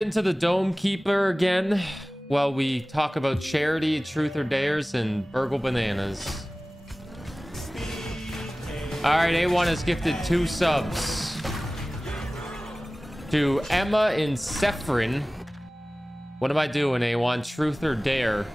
into the Dome Keeper again while we talk about charity, truth or dares, and burgle bananas. All right, A1 has gifted two subs to Emma and Sephrin. What am I doing, A1? Truth or dare?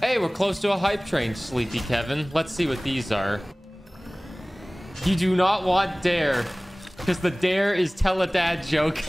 Hey, we're close to a hype train, Sleepy Kevin. Let's see what these are. You do not want dare. Because the dare is tell a dad joke.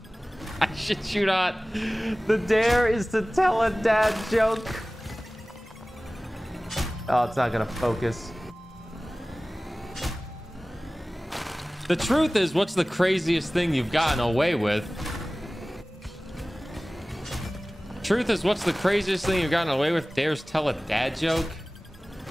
I shit you not. The dare is to tell a dad joke. Oh, it's not gonna focus. The truth is, what's the craziest thing you've gotten away with? Truth is, what's the craziest thing you've gotten away with? Dares tell a dad joke?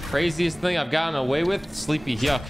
Craziest thing I've gotten away with? Sleepy yuck.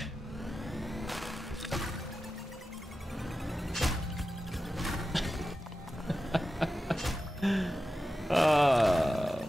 Uh,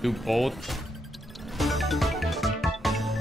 do both.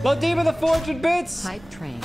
Lodima the 400 bits! Hype train.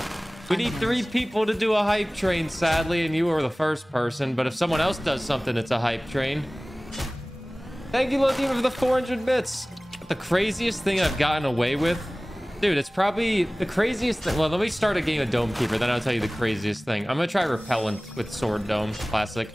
We need three people to do a hype train, sadly, and you were the first person. But if someone else does something, it's a hype train. Thank you, Lodima, for the 400 bits. The craziest thing I've gotten away with Dude, it's probably the craziest thing. Well, let me start a game of Dome Keeper, then I'll tell you the craziest thing. I'm gonna try Repellent with Sword Dome, classic.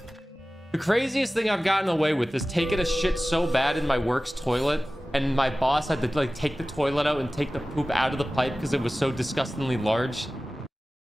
The craziest thing I've gotten away with is taking a shit so bad in my work's toilet, and my boss had to like take the toilet out and take the poop out of the pipe because it was so disgustingly large.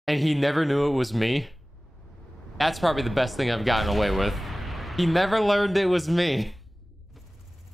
And he never knew it was me. That's probably the best thing I've gotten away with. He never learned it was me.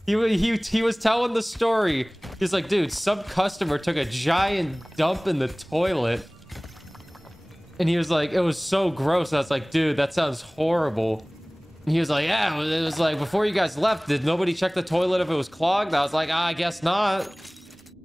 He, he, he was telling the story. He's like, dude, some customer took a giant dump in the toilet. And he was like, it was so gross. I was like, dude, that sounds horrible. He was like, yeah, it was like, before you guys left, did nobody check the toilet if it was clogged? I was like, ah, I guess not.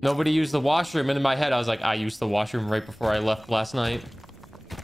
Nobody used the washroom. And in my head, I was like, I used the washroom right before I left last night.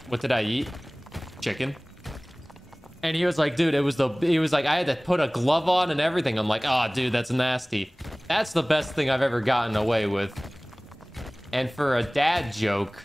What did I eat? Chicken. And he was like, dude, it was the, he was like, I had to put a glove on and everything. I'm like, oh, dude, that's nasty. That's the best thing I've ever gotten away with. And for a dad joke,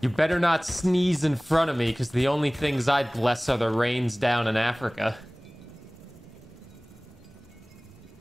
you better not sneeze in front of me because the only things I bless are the rains down in Africa.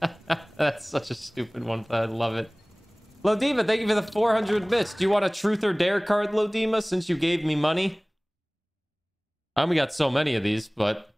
That's such a stupid one, but I love it. Lodima, thank you for the 400 bits. Do you want a truth or dare card, Lodima, since you gave me money? I only got so many of these, but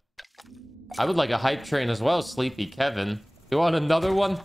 I would like a hype train as well, Sleepy Kevin. You want another one?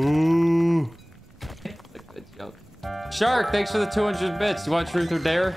Ooh. Shark, thanks for the 200 bits. You want truth or dare?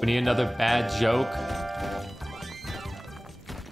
We need another bad joke.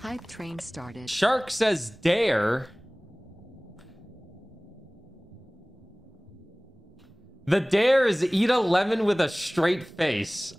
Hype train started. Shark says dare. The dare is eat a lemon with a straight face.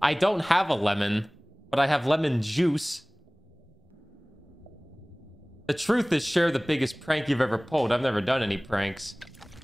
I don't have a lemon, but I have lemon juice. The truth is share the biggest prank you've ever pulled. I've never done any pranks.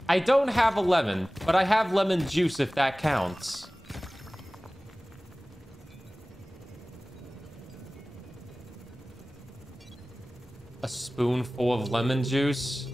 I don't have a lemon, but I have lemon juice if that counts. A spoonful of lemon juice.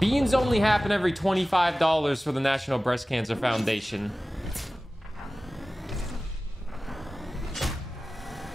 Beans only happen every $25 for the National Breast Cancer Foundation.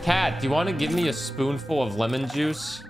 Cat, do you want to give me a spoonful of lemon juice?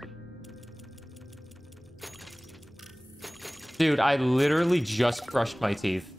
Dude, I literally just brushed my teeth.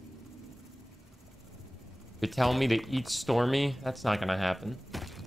You're telling me to eat Stormy? That's not gonna happen.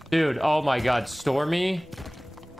Dude, oh my god, Stormy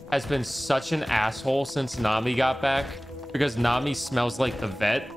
has been such an asshole since Nami got back because Nami smells like the vet.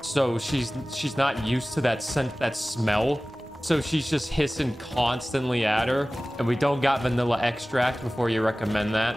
So she's she's not used to that scent, that smell. So she's just hissing constantly at her. And we don't got vanilla extract before you recommend that.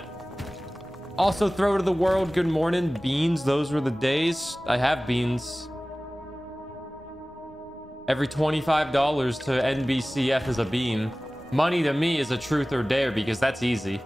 Also, throw to the world. Good morning, beans. Those were the days. I have beans. Every $25 to NBCF is a bean. Money to me is a truth or dare because that's easy.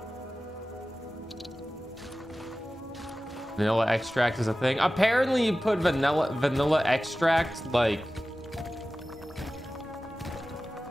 vanilla extract is a thing. Apparently you put vanilla vanilla extract like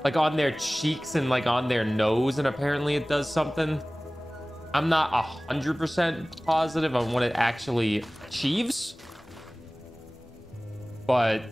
like on their cheeks and like on their nose and apparently it does something. I'm not a hundred percent positive on what it actually achieves. but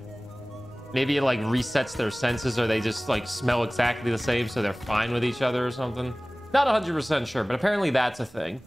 maybe it like resets their senses or they just like smell exactly the same so they're fine with each other or something. Not 100% sure, but apparently that's a thing.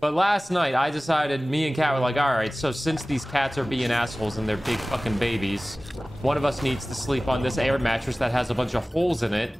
But last night, I decided, me and Kat were like, all right, so since these cats are being assholes and they're big fucking babies, one of us needs to sleep on this air mattress that has a bunch of holes in it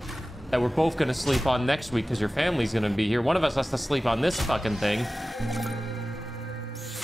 that we're both going to sleep on next week because your family's going to be here. One of us has to sleep on this fucking thing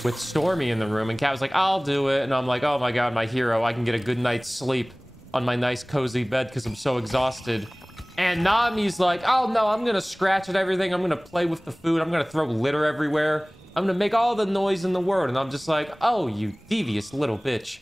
with Stormy in the room. And Kat was like, I'll do it. And I'm like, oh my God, my hero. I can get a good night's sleep on my nice cozy bed because I'm so exhausted. And Nami's like, oh no, I'm gonna scratch at everything. I'm gonna play with the food. I'm gonna throw litter everywhere. I'm gonna make all the noise in the world. And I'm just like, oh, you devious little bitch.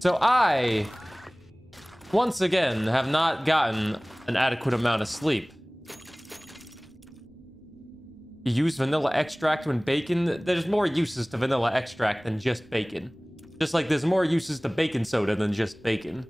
So I, once again, have not gotten an adequate amount of sleep. You use vanilla extract when bacon. There's more uses to vanilla extract than just bacon. Just like there's more uses to baking soda than just bacon.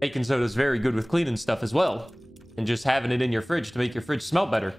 Baking soda is very good with cleaning stuff as well and just having it in your fridge to make your fridge smell better.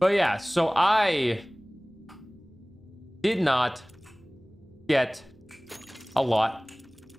But yeah, so I did not get a lot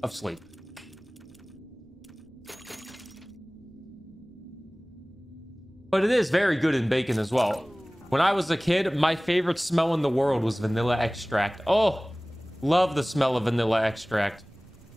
of sleep. But it is very good in bacon as well. When I was a kid, my favorite smell in the world was vanilla extract. Oh, love the smell of vanilla extract.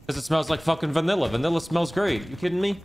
Because it smells like fucking vanilla. Vanilla smells great. You kidding me?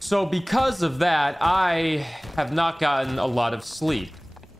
So because of that, I have not gotten a lot of sleep.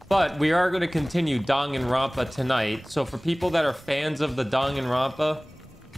But we are going to continue Danganronpa tonight. So for people that are fans of the Danganronpa,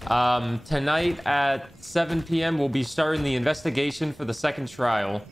um, tonight at 7 p.m. we'll be starting the investigation for the second trial.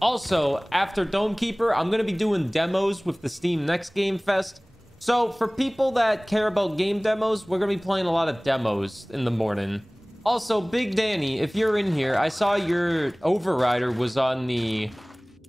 Also, after Dome Keeper, I'm going to be doing demos with the Steam Next Game Fest. So for people that care about game demos, we're going to be playing a lot of demos in the morning. Also, Big Danny, if you're in here, I saw your Overrider was on the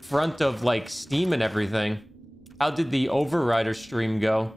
front of like Steam and everything. How did the Overrider stream go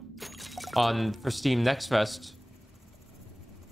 on for Steam Next Fest?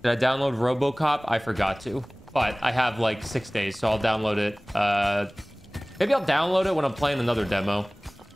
Did I download RoboCop? I forgot to, but I have like six days, so I'll download it uh, Maybe I'll download it when I'm playing another demo.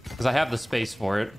Because I have the space for it.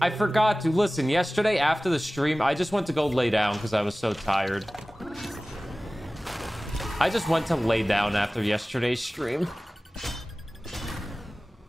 I forgot to listen. Yesterday after the stream, I just went to go lay down because I was so tired. I just went to lay down after yesterday's stream.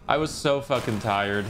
I was so fucking tired.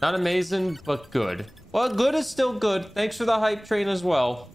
Not amazing, but good. Well, good is still good. Thanks for the hype train as well.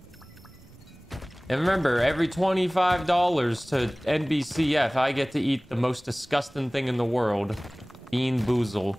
And remember, every $25 to NBCF, I get to eat the most disgusting thing in the world. Bean Boozle.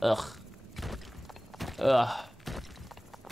Ugh. Ugh.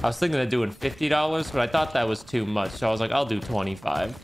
I was thinking of doing $50, but I thought that was too much. So I was like, I'll do 25.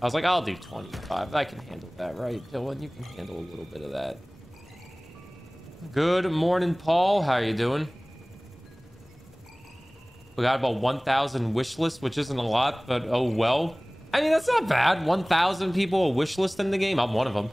I was like, I'll do 25. I can handle that, right, Dylan? You can handle a little bit of that. Good morning, Paul. How are you doing? We got about 1,000 wish list, which isn't a lot, but oh well. I mean, that's not bad. 1,000 people a wish list in the game. I'm one of them.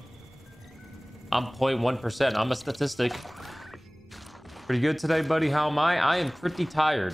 I'm 0.1%. I'm a statistic. Pretty good today, buddy. How am I? I am pretty tired.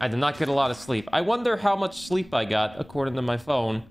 I did not get a lot of sleep. I wonder how much sleep I got according to my phone.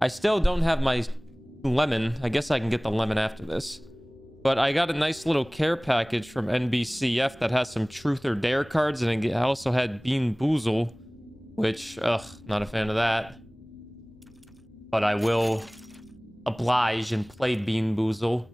I still don't have my lemon. I guess I can get the lemon after this. But I got a nice little care package from NBCF that has some Truth or Dare cards, and it also had Bean Boozle, which, ugh, not a fan of that. But I will oblige and play Bean Boozle.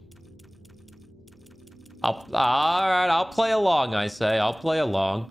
I'll, all right, I'll play along, I say. I'll play along.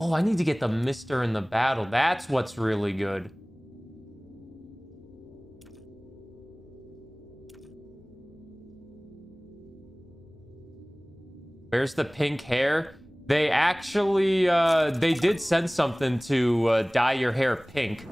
Oh, I need to get the Mister in the battle. That's what's really good. Where's the pink hair? They actually, uh, they did send something to uh, dye your hair pink.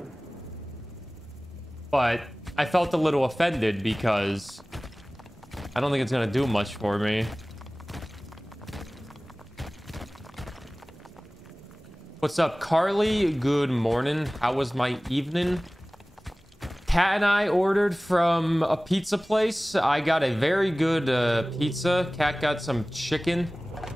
But I felt a little offended because I don't think it's going to do much for me. What's up, Carly? Good morning. How was my evening? Kat and I ordered from a pizza place. I got a very good uh, pizza. Kat got some chicken.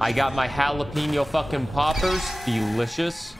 I got my jalapeno fucking poppers. Delicious.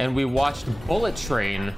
And we watched Bullet Train.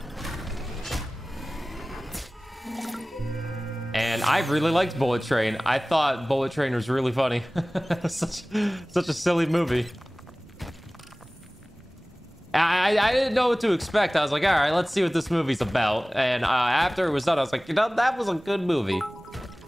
And I really liked Bullet Train. I thought Bullet Train was really funny. such, such a silly movie. I, I didn't know what to expect. I was like, all right, let's see what this movie's about. And uh, after it was done, I was like, you know, that was a good movie.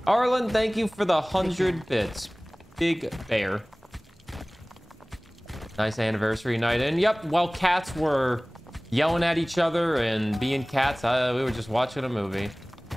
Arlen, thank you for the 100 bits. Big bear. Nice anniversary night. And yep, while cats were yelling at each other and being cats, uh, we were just watching a movie.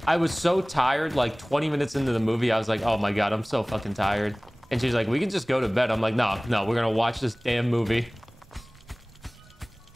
I was so tired, like 20 minutes into the movie, I was like, oh my God, I'm so fucking tired. And she's like, we can just go to bed. I'm like, no, no, we're gonna watch this damn movie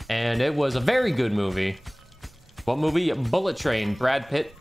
and it was a very good movie. What movie? Bullet Train, Brad Pitt.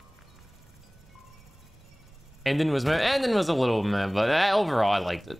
Ending was ending was a little meh, but uh, overall I liked it.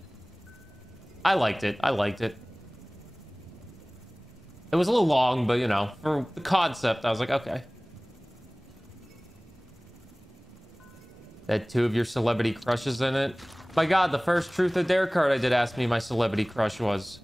I liked it. I liked it. It was a little long, but you know, for the concept, I was like, okay. That two of your celebrity crushes in it. My God, the first Truth or Dare card I did ask me my celebrity crush was.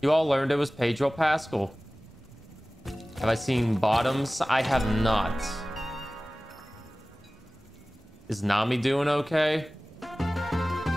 You all learned it was Pedro Pascal. Have I seen bottoms? I have not. Is Nami doing okay?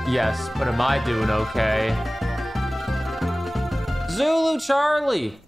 Yes, but am I doing okay? Zulu Charlie!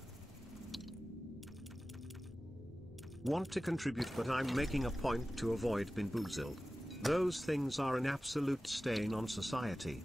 Want to contribute but I'm making a point to avoid being. Those things are an absolute stain on society.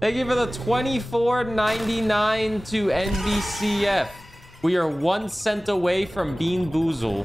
Thank you for the 24.99 to NBCF. We are one cent away from Bean Boozle.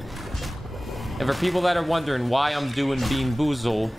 And for people that are wondering why I'm doing Bean Boozle,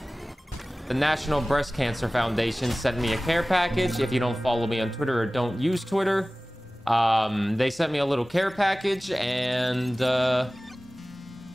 the National Breast Cancer Foundation sent me a care package. If you don't follow me on Twitter or don't use Twitter, um, they sent me a little care package and uh,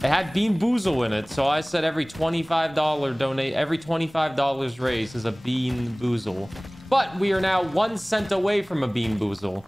it had Bean Boozle in it. So I said every $25 donate, every $25 raised is a Bean Boozle. But we are now one cent away from a Bean Boozle.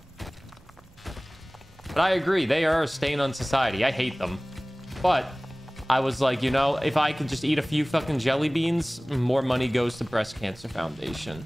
But I agree, they are a stain on society. I hate them. But I was like, you know, if I could just eat a few fucking jelly beans, more money goes to Breast Cancer Foundation.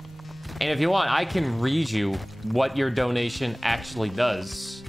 And if you want, I can read you what your donation actually does.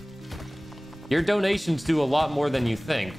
Your donations do a lot more than you think.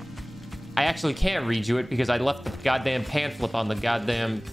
I actually can't read you it because I left the goddamn pamphlet on the goddamn...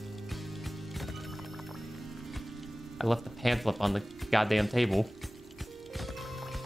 I left the pamphlet on the goddamn table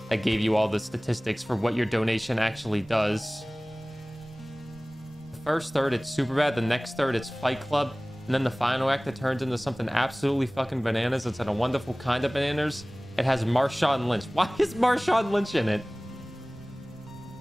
that gave you all the statistics for what your donation actually does. The first third, it's super bad. The next third, it's Fight Club. And then the final act, it turns into something absolutely fucking bananas. It's in a wonderful kind of bananas. It has Marshawn Lynch. Why is Marshawn Lynch in it?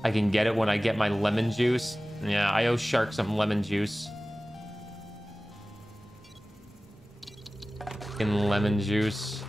I can get it when I get my lemon juice. Yeah, I owe Shark some lemon juice. In lemon juice.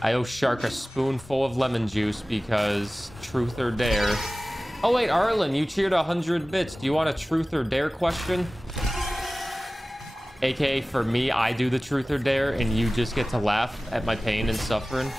I owe Shark a spoonful of lemon juice because truth or dare. Oh wait, Arlen, you cheered 100 bits. Do you want a truth or dare question? AKA for me, I do the truth or dare and you just get to laugh at my pain and suffering.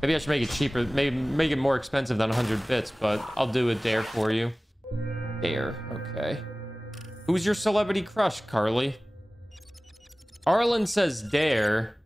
Maybe I should make it cheaper. Maybe make it more expensive than 100 bits, but I'll do a dare for you. Dare, okay. Who's your celebrity crush, Carly? Arlen says dare.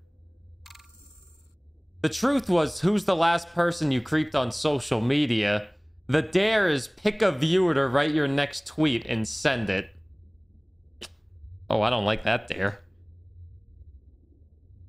The truth was, who's the last person you creeped on social media? The dare is pick a viewer to write your next tweet and send it. Oh, I don't like that dare.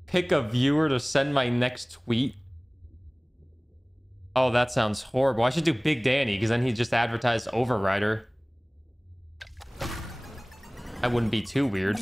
Pick a viewer to send my next tweet. Oh, that sounds horrible. I should do Big Danny, because then he just advertised Overrider. That wouldn't be too weird.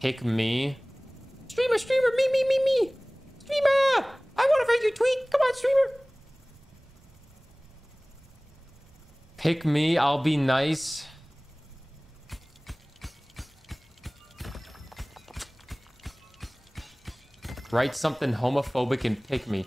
Pick me. Streamer, streamer, me, me, me, me. Streamer! I want to write your tweet. Come on, streamer. Pick me. I'll be nice. Write something homophobic and pick me.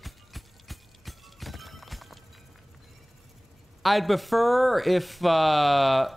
I'd prefer if uh,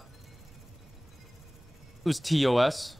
it was TOS.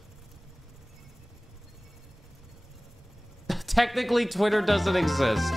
technically Twitter doesn't exist.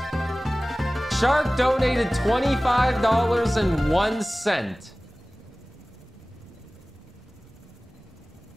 Shark donated $25.01.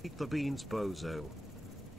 Eat the beans, bozo.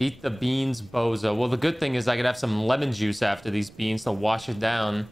Eat the beans, bozo. Well, the good thing is I could have some lemon juice after these beans to wash it down.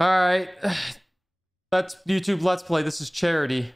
All right. That's YouTube Let's Play. This is Charity.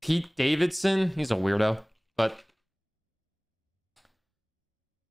Pete Davidson. He's a weirdo, but...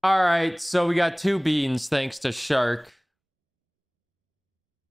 All right, so we got two beans thanks to Shark.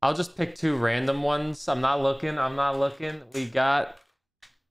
I'll just pick two random ones. I'm not looking. I'm not looking. We got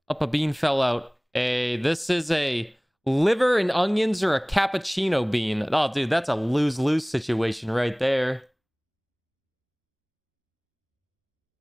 up a bean fell out. A this is a liver and onions or a cappuccino bean. Oh, dude, that's a lose-lose situation right there.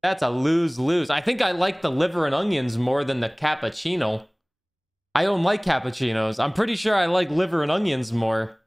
That's a lose-lose. I think I like the liver and onions more than the cappuccino. I don't like cappuccinos. I'm pretty sure I like liver and onions more.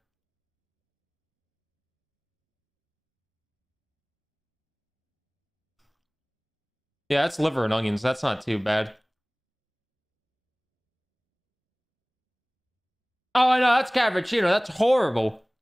Yeah, that's liver and onions. That's not too bad. Oh, I know. That's cappuccino. That's horrible.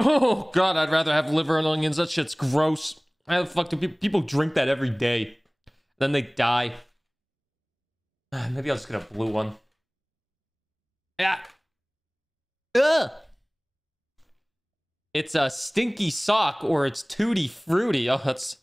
Oh, God. I'd rather have liver and onions. That shit's gross. How the fuck do people, people drink that every day? Then they die. Ah, maybe I'll just get a blue one. Yeah. Ugh. It's a stinky sock or it's tutti fruity. Oh, that's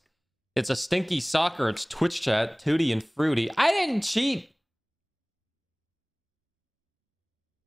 it's a stinky sock or it's Twitch chat, tutti and fruity. I didn't cheat.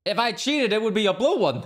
If I cheated, it would be a blue one.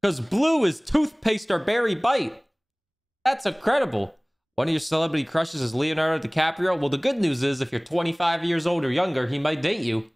Because blue is toothpaste or berry bite. That's incredible. One of your celebrity crushes is Leonardo DiCaprio. Well, the good news is if you're 25 years old or younger, he might date you.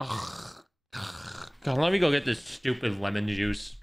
God, let me go get this stupid lemon juice.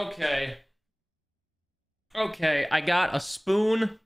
Okay. Okay, I got a spoon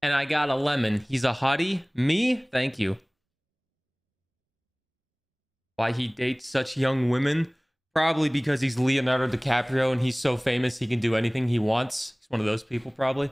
and I got a lemon. He's a hottie. Me? Thank you. Why he dates such young women? Probably because he's Leonardo DiCaprio and he's so famous he can do anything he wants. He's one of those people probably.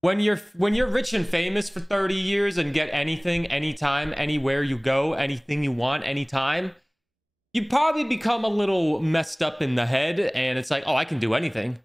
When you're when you're rich and famous for 30 years and get anything anytime anywhere you go, anything you want anytime, you probably become a little messed up in the head and it's like, oh, I can do anything.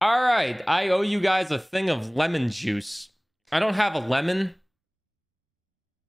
All right, I owe you guys a thing of lemon juice. I don't have a lemon,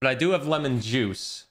but I do have lemon juice.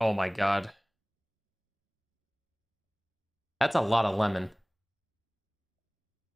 Oh my god. That's a lot of lemon.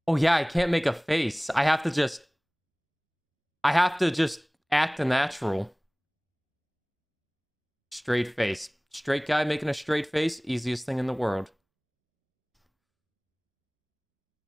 Oh yeah, I can't make a face. I have to just I have to just act a natural. Straight face. Straight guy making a straight face, easiest thing in the world.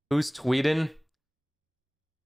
Who's tweeting?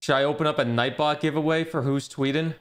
Should I open up a Nightbot giveaway for who's tweeting?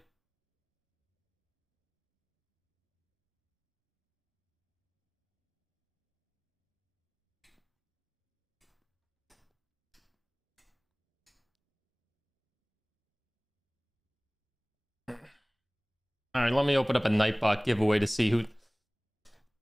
All right, let me open up a Nightbot giveaway to see who.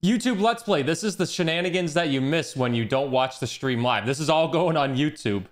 YouTube Let's Play. This is the shenanigans that you miss when you don't watch the stream live. This is all going on YouTube.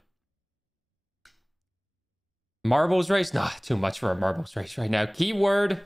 Marbles race? Nah, too much for a marbles race right now. Keyword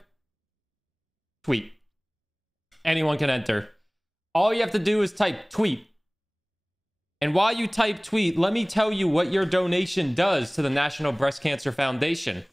tweet. Anyone can enter. All you have to do is type tweet. And while you type tweet, let me tell you what your donation does to the National Breast Cancer Foundation.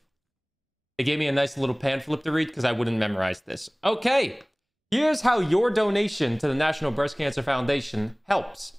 They gave me a nice little pamphlet to read because I wouldn't memorize this. Okay. Here's how your donation to the National Breast Cancer Foundation helps.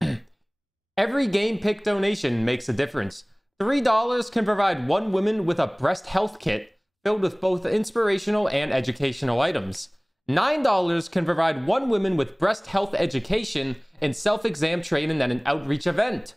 Every Game Pink donation makes a difference. $3 can provide one woman with a breast health kit filled with both inspirational and educational items. $9 can provide one woman with breast health education and self exam training at an outreach event.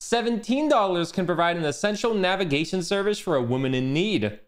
$17 can provide an essential navigation service for a woman in need.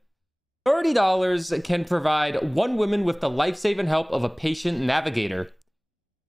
$30 can provide one woman with the life saving help of a patient navigator.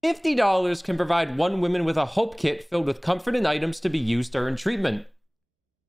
$50 can provide one woman with a hope kit filled with comfort and items to be used during treatment.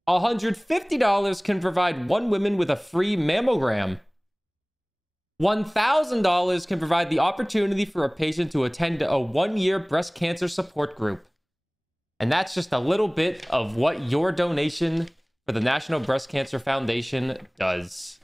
$150 can provide one woman with a free mammogram. $1,000 can provide the opportunity for a patient to attend a one year breast cancer support group. And that's just a little bit of what your donation for the National Breast Cancer Foundation does.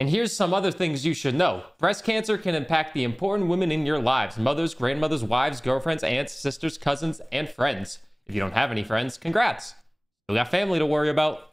And here's some other things you should know. Breast cancer can impact the important women in your lives mothers, grandmothers, wives, girlfriends, aunts, sisters, cousins, and friends. If you don't have any friends, congrats. Still got family to worry about.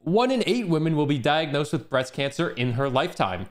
One in eight women will be diagnosed with breast cancer in her lifetime.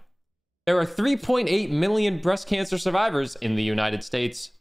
There are 3.8 million breast cancer survivors in the United States.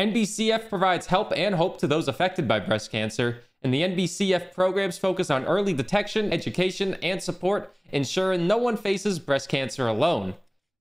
NBCF provides help and hope to those affected by breast cancer, and the NBCF programs focus on early detection, education, and support, ensuring no one faces breast cancer alone.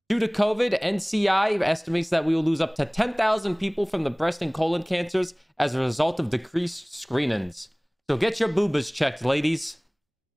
Due to COVID, NCI estimates that we will lose up to 10,000 people from the breast and colon cancers as a result of decreased screenings. So get your boobas checked, ladies.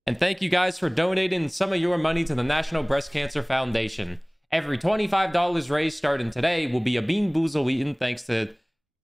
And thank you guys for donating some of your money to the National Breast Cancer Foundation. Every $25 raised starting today will be a bean boozle eaten thanks to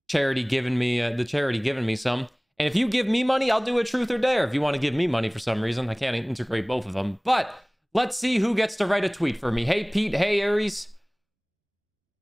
charity giving me uh, the charity giving me some. And if you give me money, I'll do a truth or dare. If you want to give me money for some reason, I can't integrate both of them. But let's see who gets to write a tweet for me. Hey Pete, hey Aries.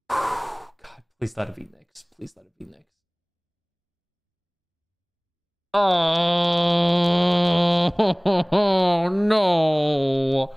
God, please let it be Nix. Please let it be Nix. Oh no.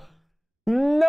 No.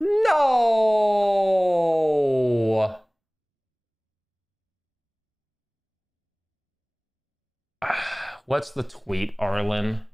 No. What's the tweet, Arlen?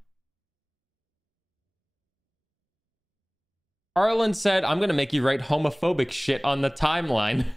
Arlen said, I'm going to make you write homophobic shit on the timeline.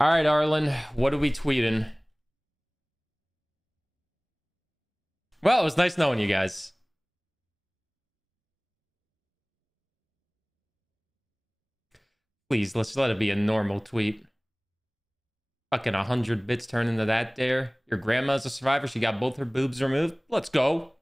All right, Arlen, what are we tweeting? Well, it was nice knowing you guys. Please, let's let it be a normal tweet. Fucking 100 bits turn into that dare. Your grandma's a survivor. She got both her boobs removed. Let's go.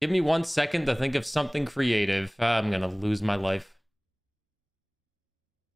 Give me one second to think of something creative. I'm gonna lose my life.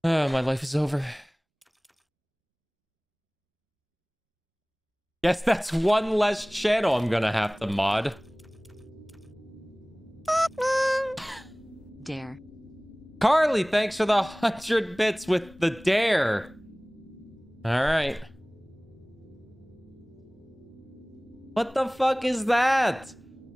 Uh, my life is over. Guess that's one less channel I'm gonna have to mod. Dare. Carly, thanks for the 100 bits with the dare. All right. What the fuck is that?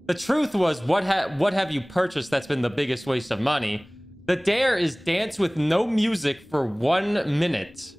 The truth was, what ha what have you purchased that's been the biggest waste of money? The dare is dance with no music for one minute.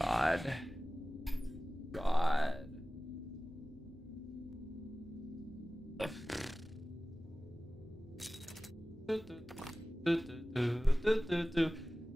God.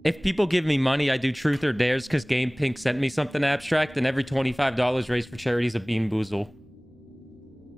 If people give me money, I do truth or dares because Game Pink sent me something abstract, and every $25 raised for charity is a bean boozle.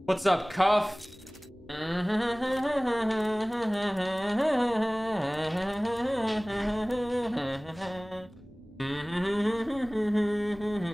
What's up, Cuff?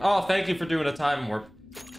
Oh, thank you for doing a time warp.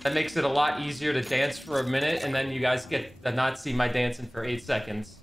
That makes it a lot easier to dance for a minute, and then you guys get to not see my dancing for eight seconds.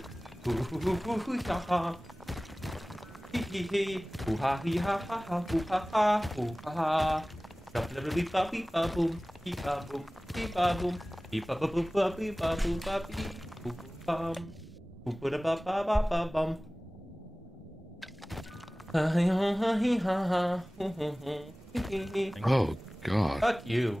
Oh, God. Fuck you.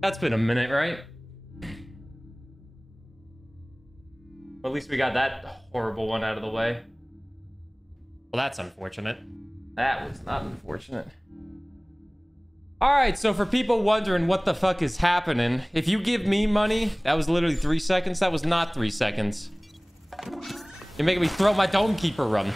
That's been a minute, right? Well, at least we got that horrible one out of the way. Well, that's unfortunate. That was not unfortunate. All right, so for people wondering what the fuck is happening, if you give me money, that was literally three seconds. That was not three seconds. You're making me throw my Dome Keeper run.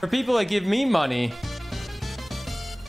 For people that give me money,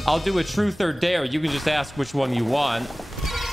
I'll do a truth or dare. You can just ask which one you want.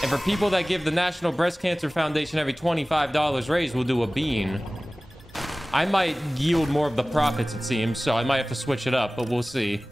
And for people that give the National Breast Cancer Foundation every $25 raise, we'll do a bean. I might yield more of the profits, it seems, so I might have to switch it up, but we'll see.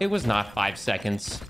It was not five seconds.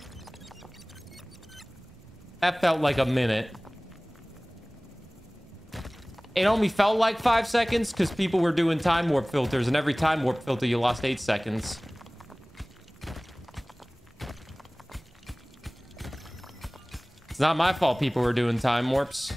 That felt like a minute. It only felt like five seconds because people were doing time warp filters, and every time warp filter, you lost eight seconds. It's not my fault people were doing time warps.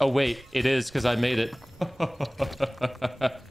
Oh, wait, it is because I made it.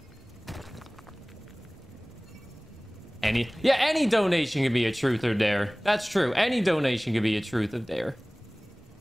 any, yeah, any donation can be a truth or dare. That's true. Any donation can be a truth or dare.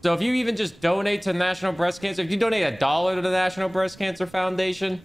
So if you even just donate to National Breast Cancer, if you donate a dollar to the National Breast Cancer Foundation,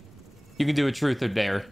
you can do a truth or dare.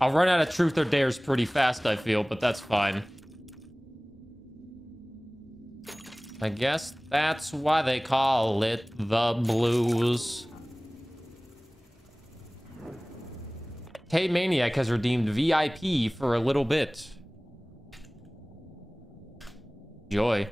I'll run out of truth or dares pretty fast, I feel, but that's fine. I guess that's why they call it the blues. Hey Maniac has redeemed VIP for a little bit. Joy.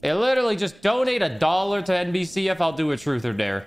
They literally just donate a dollar to NBCF I'll do a truth or dare.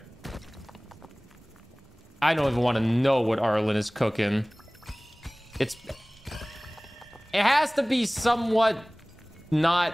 I don't even want to know what Arlen is cooking. It's... It has to be somewhat not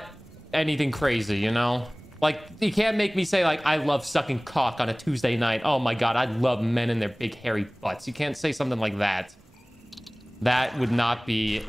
anything crazy, you know? Like, you can't make me say, like, I love sucking cock on a Tuesday night. Oh my god, I love men in their big hairy butts. You can't say something like that. That would not be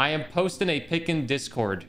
I am posting a pick in Discord.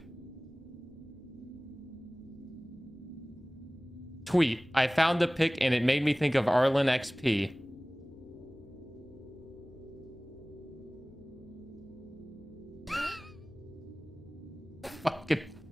Tweet. I found the pick and it made me think of Arlen XP.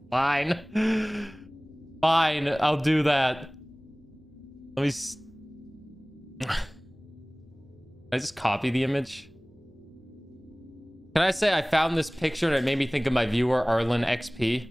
Fine. Fine, I'll do that. Let me... I just copy the image? Can I say I found this picture and it made me think of my viewer, Arlen XP?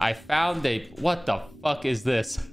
I found a... What the fuck is this?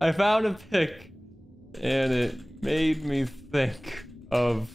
I found a pic and it made me think of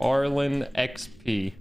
Arlen XP.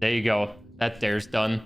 There you go. That dare's done.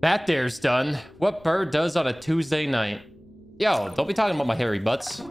That dare's done. What bird does on a Tuesday night? Yo, don't be talking about my hairy butts.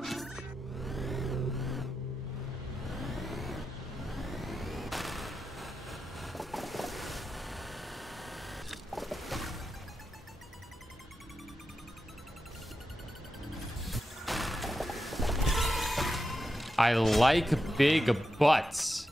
I like big butts.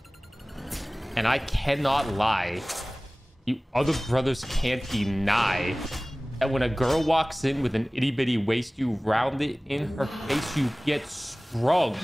And I cannot lie. You other brothers can't deny that when a girl walks in with an itty bitty waist, you round it in her face, you get sprung.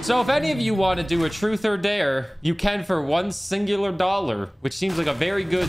So if any of you want to do a truth or dare, you can for one singular dollar, which seems like a very good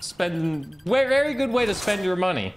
spend, very good way to spend your money.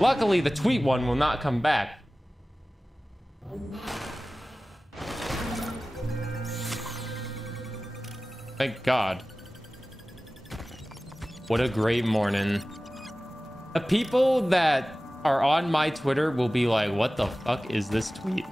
Luckily, the tweet one will not come back. Thank God. What a great morning. The people that are on my Twitter will be like, what the fuck is this tweet?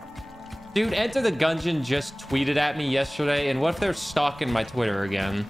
Dude, Enter the Gungeon just tweeted at me yesterday, and what if they're stalking my Twitter again?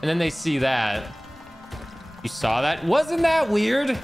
And then they see that. You saw that? Wasn't that weird?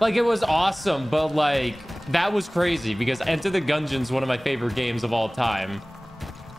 Like, it was awesome, but, like, that was crazy because Enter the Gungeon's one of my favorite games of all time.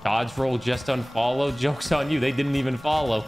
Dodge roll, just unfollow. Joke's on you. They didn't even follow.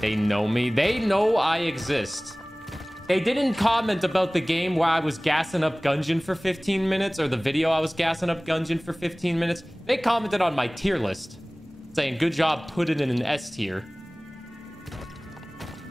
They know me. They know I exist. They didn't comment about the game where I was gassing up Gungeon for 15 minutes or the video I was gassing up Gungeon for 15 minutes. They commented on my tier list saying, good job, put it in an S tier.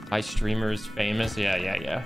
My streamer's famous. Yeah, yeah, yeah.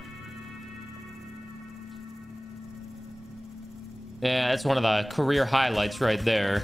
Yeah, that's one of the career highlights right there.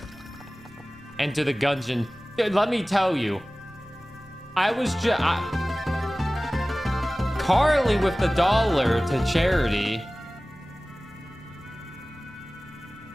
Enter the Gungeon. Dude, let me tell you. I was just... Carly with the dollar to charity.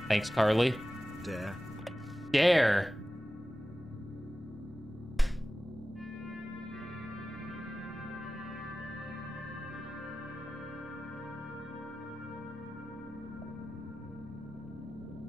Thanks, Carly. Dare. Dare.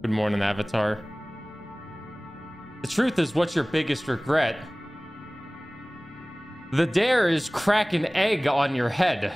Good morning, Avatar. The truth is, what's your biggest regret? The dare is crack an egg on your head.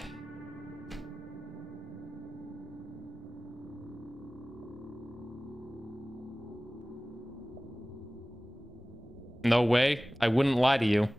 No way. I wouldn't lie to you.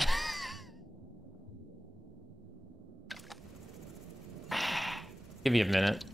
Give me a minute.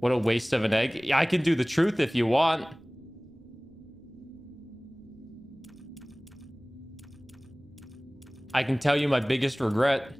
What a waste of an egg. I can do the truth if you want. I can tell you my biggest regret.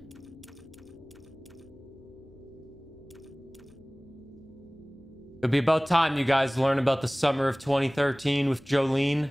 It'll be about time you guys learn about the summer of 2013 with Jolene.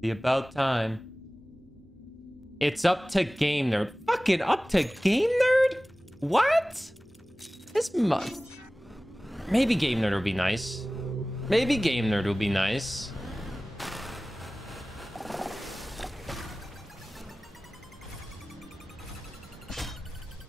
Be about time. It's up to Game Nerd. Fucking up to Game Nerd? What? This month. Maybe Game Nerd will be nice. Maybe Game Nerd will be nice.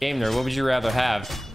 Game Nerd, what would you rather have?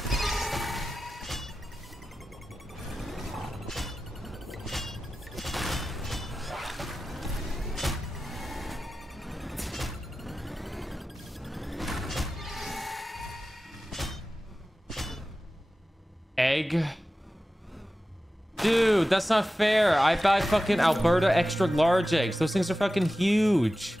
That's not fair. I buy fucking Alberta extra large eggs. Those things are fucking huge.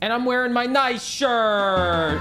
And I'm wearing my nice shirt.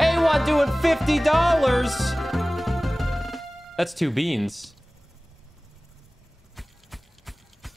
A1 doing $50. That's two beans.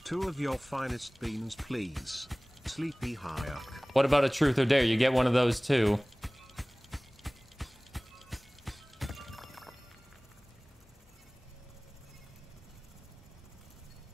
Two of your finest beans, please. Sleepy Hayek. What about a truth or dare? You get one of those too.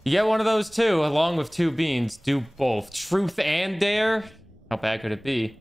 You get one of those too, along with two beans. Do both. Truth and dare? How bad could it be?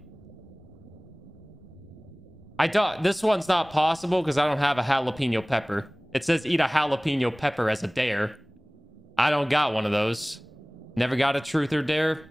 I don't. This one's not possible because I don't have a jalapeno pepper. It says eat a jalapeno pepper as a dare. I don't got one of those. Never got a truth or dare.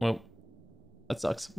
Well, that sucks.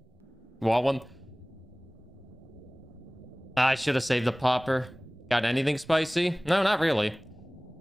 Want one? I should have saved the popper. Got anything spicy? No, not really.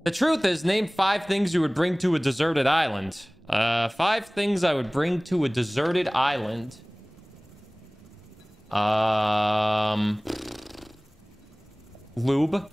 The truth is, name five things you would bring to a deserted island. Uh, five things I would bring to a deserted island. Um, lube.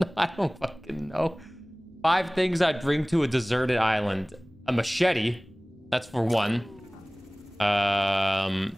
I don't fucking know. Five things I'd bring to a deserted island. A machete. That's for one. Um,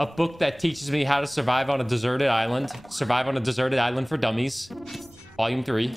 a book that teaches me how to survive on a deserted island. Survive on a deserted island for dummies. Volume 3.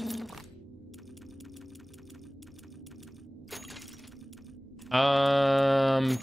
Um...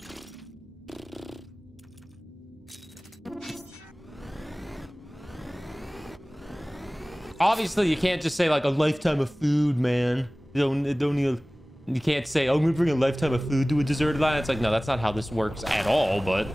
Obviously, you can't just say like a lifetime of food, man. You don't, don't need, you can't say, oh, I'm gonna bring a lifetime of food to a deserted island. It's like, no, that's not how this works at all, but...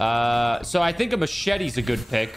Uh, so I think a machete's a good pick.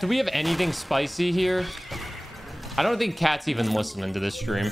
Do we have anything spicy here? I don't think Cat's even listening to this stream.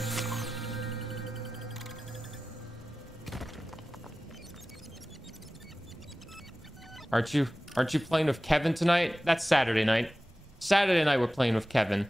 Aren't you aren't you playing with Kevin tonight? That's Saturday night. Saturday night we're playing with Kevin.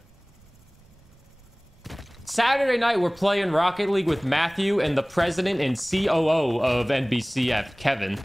Saturday night we're playing Rocket League with Matthew and the president and COO of NBCF, Kevin.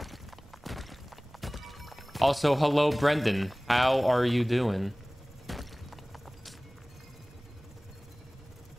Also, hello Brendan. How are you doing?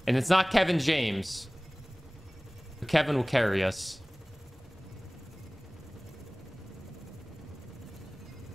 And it's not Kevin James. Kevin will carry us.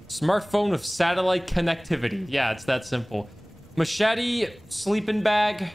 Smartphone with satellite connectivity. Yeah, it's that simple. Machete, sleeping bag.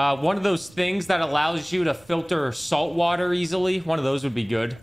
Uh, one of those things that allows you to filter salt water easily. One of those would be good.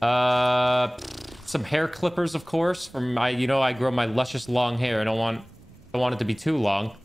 Uh, some hair clippers, of course. From my, you know, I grow my luscious long hair. I don't want, don't want it to be too long.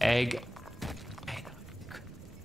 Egg.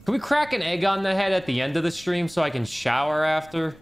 Can we crack an egg on the head at the end of the stream so I can shower after?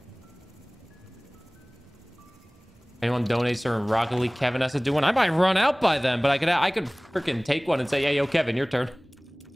Anyone donates during Rocket League, Kevin has to do one. I might run out by then, but I could I could freaking take one and say, hey, yo, Kevin, your turn.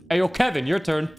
Hey, yo, Kevin, your turn.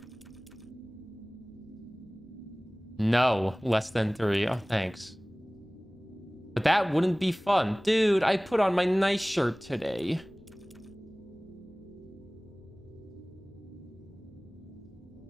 No, less than three. Oh, thanks. But that wouldn't be fun. Dude, I put on my nice shirt today.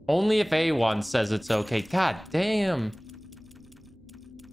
Only if A1 says it's okay. God damn.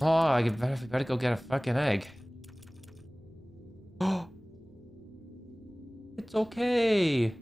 Oh, I better, better go get a fucking egg. Oh. it's okay.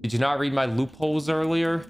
Did you not read my loopholes earlier?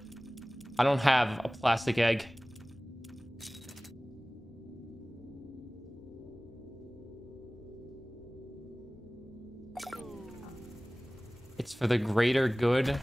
I don't have a plastic egg. It's for the greater good.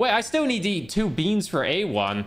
Wait, I still need to eat two beans for A1.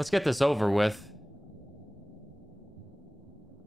Let's get this over with.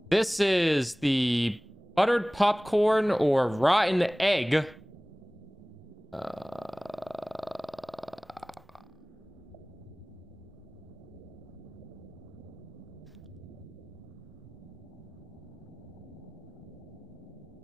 This is the buttered popcorn or rotten egg. Uh...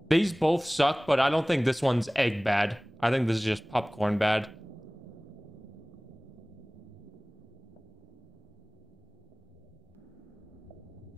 These both suck, but I don't think this one's egg bad. I think this is just popcorn bad.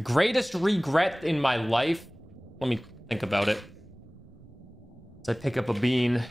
Greatest regret in my life? Let me think about it. As I pick up a bean.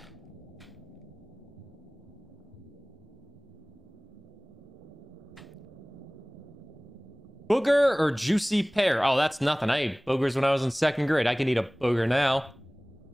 Booger or juicy pear? Oh, that's nothing. I ate boogers when I was in second grade. I can eat a booger now.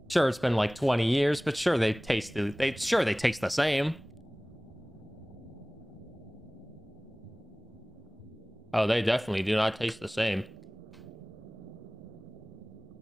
Sure, it's been like 20 years, but sure they taste they sure they taste the same. Oh, they definitely do not taste the same.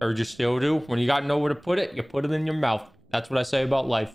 Or just still do. When you got nowhere to put it, you put it in your mouth. That's what I say about life.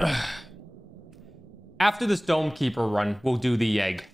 After this Dome Keeper run, we'll do the egg.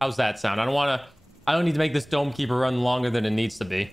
How's that sound? I don't want to... I don't need to make this Dome Keeper run longer than it needs to be.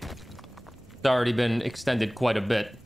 It's already been extended quite a bit.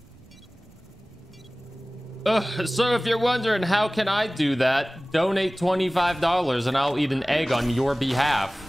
Uh, so if you're wondering how can I do that, donate $25 and I'll eat an egg on your behalf.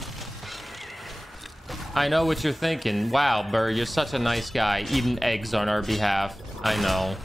I know what you're thinking. Wow, Burr, you're such a nice guy, eating eggs on our behalf. I know.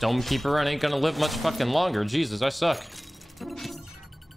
Dome Keeper run ain't gonna live much fucking longer. Jesus, I suck.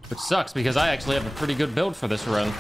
Which sucks because I actually have a pretty good build for this run.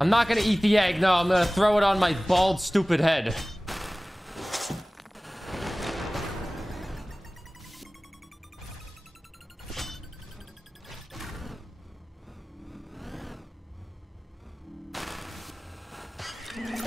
I'm not gonna eat the egg. No, I'm gonna throw it on my bald, stupid head.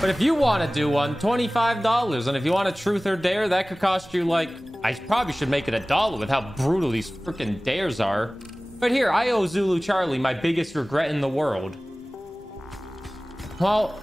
But if you want to do one, $25. And if you want a truth or dare, that could cost you like... I probably should make it a dollar with how brutal these freaking dares are. But here, I owe Zulu Charlie my biggest regret in the world. Well...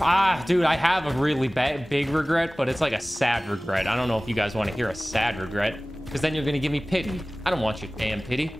Ah, dude, I have a really big regret, but it's like a sad regret. I don't know if you guys want to hear a sad regret. Because then you're going to give me pity. I don't want your damn pity.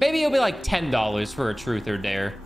Maybe it'll be like $10 for a truth or dare.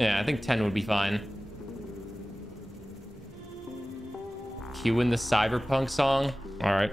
Yeah, I think 10 would be fine. Cue in the cyberpunk song. All right.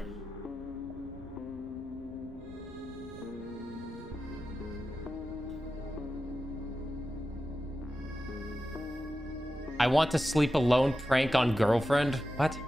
I want to sleep alone prank on girlfriend. What?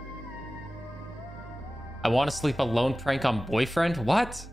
I want to sleep alone prank on boyfriend. What?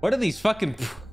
What are these fucking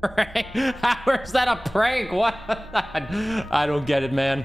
prank? How is that a prank? What? I don't get it, man.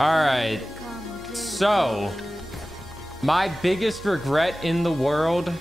All right. So, my biggest regret in the world.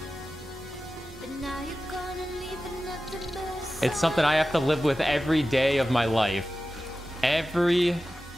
It's something I have to live with every day of my life. Every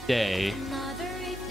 day.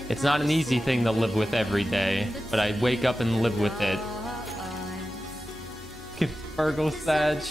It's not an easy thing to live with every day, but I wake up and live with it. Virgo Sag.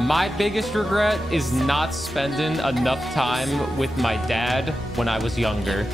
My biggest regret is not spending enough time with my dad when I was younger.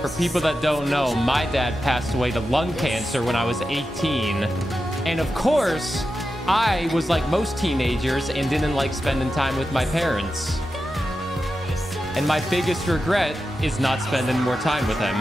For people that don't know, my dad passed away to lung cancer when I was 18. And of course, I was like most teenagers and didn't like spending time with my parents. And my biggest regret is not spending more time with him.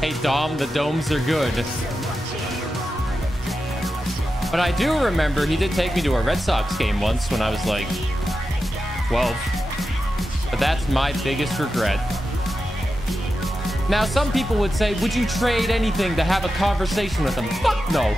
Hey, Dom, the domes are good. But I do remember he did take me to a Red Sox game once when I was like 12. But that's my biggest regret. Now, some people would say, would you trade anything to have a conversation with him? Fuck no.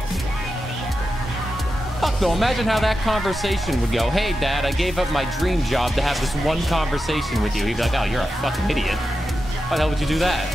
Fuck no. Imagine how that conversation would go. Hey, Dad, I gave up my dream job to have this one conversation with you. He'd be like, oh, you're a fucking idiot. Why the hell would you do that?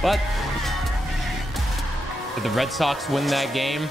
But did the Red Sox win that game?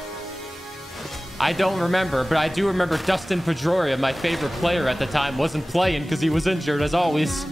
I don't remember, but I do remember Dustin Pedroia, my favorite player at the time, wasn't playing because he was injured as always.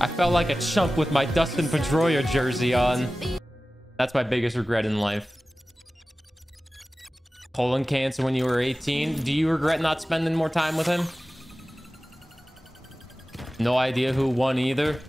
I felt like a chump with my Dustin Pedroia jersey on. That's my biggest regret in life. Colon cancer when you were 18. Do you regret not spending more time with him? No idea who won either.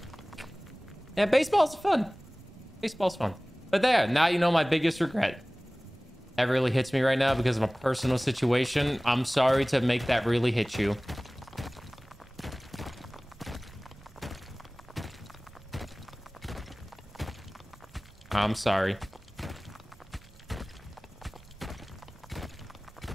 Yeah, baseball's fun. Baseball's fun. But there, now you know my biggest regret. That really hits me right now because of a personal situation. I'm sorry to make that really hit you. I'm sorry.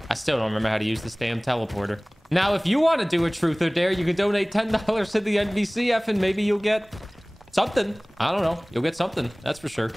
I still don't remember how to use this damn teleporter. Now, if you want to do a truth or dare, you can donate $10 to the NBCF and maybe you'll get something. I don't know. You'll get something. That's for sure.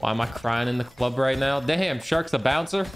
Why am I crying in the club right now? Damn, Shark's a bouncer.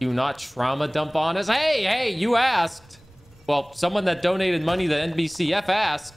Do not trauma dump on us. Hey, hey, you asked. Well, someone that donated money to NBCF asked.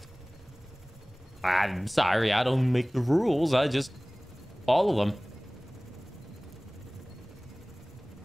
I'm sorry, I don't make the rules. I just follow them.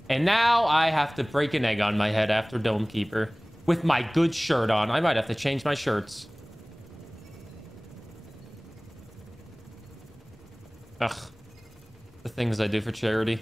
And now I have to break an egg on my head after Dome Keeper. With my good shirt on. I might have to change my shirts. Ugh. The things I do for charity.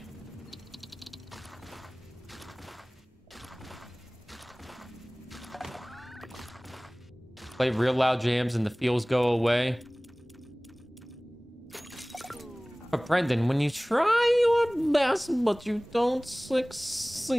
Play real loud jams and the feels go away. But Brendan, when you try your best but you don't succeed.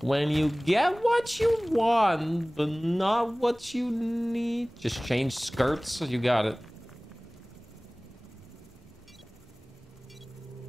When you get what you want, but not what you need. Just change skirts, you got it.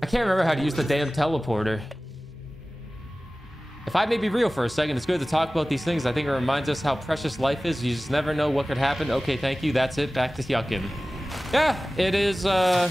I can't remember how to use the damn teleporter. If I may be real for a second, it's good to talk about these things. I think it reminds us how precious life is. You just never know what could happen. Okay, thank you. That's it. Back to yucking. Yeah, it is uh,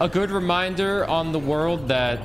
a good reminder on the world that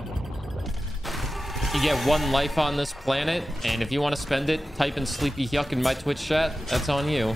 you get one life on this planet, and if you want to spend it, type in Sleepy Yuck in my Twitch chat. That's on you.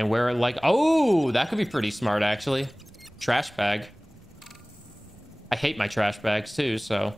And wear it like, oh, that could be pretty smart, actually. Trash bag. I hate my trash bags, too, so...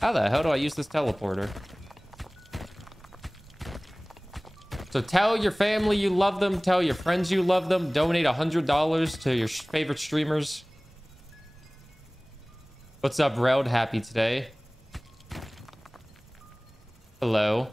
How the hell do I use this teleporter? So tell your family you love them. Tell your friends you love them. Donate $100 to your favorite streamers. What's up, Reld? Happy today. Hello.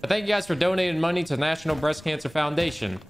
But thank you guys for donating money to National Breast Cancer Foundation.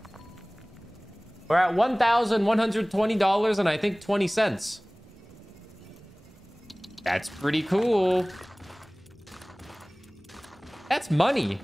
We're at $1,120 and I think 20 cents. That's pretty cool. That's money.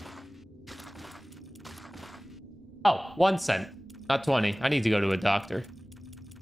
Oh, one cent, not 20. I need to go to a doctor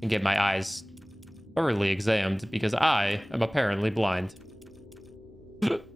and get my eyes thoroughly examined because I am apparently blind.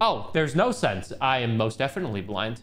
oh, there's no sense. I am most definitely blind.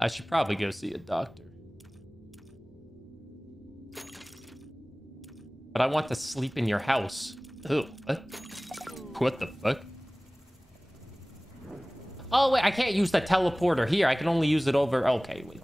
I should probably go see a doctor. But I want to sleep in your house. Ew, what? What the fuck? Oh, wait, I can't use the teleporter here. I can only use it over... Okay, wait.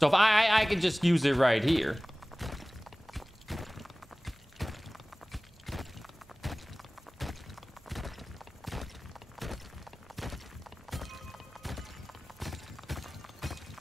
So if I, I, I can just use it right here.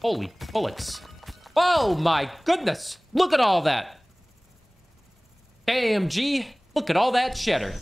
Holy bullets. Oh my goodness. Look at all that. AMG, look at all that cheddar.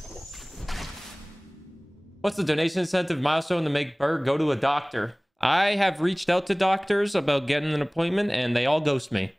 What's the donation incentive milestone to make Berg go to a doctor? I have reached out to doctors about getting an appointment and they all ghost me.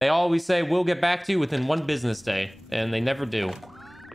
They always say, we'll get back to you within one business day. And they never do.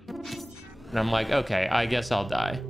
And I'm like, okay, I guess I'll die.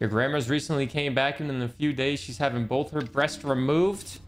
Your grandma's recently came back and in a few days she's having both her breasts removed.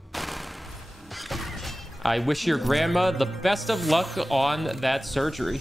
I wish your grandma the best of luck on that surgery.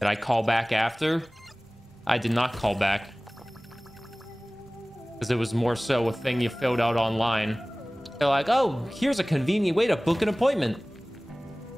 Did I call back after? I did not call back. Because it was more so a thing you filled out online. They're like, oh, here's a convenient way to book an appointment.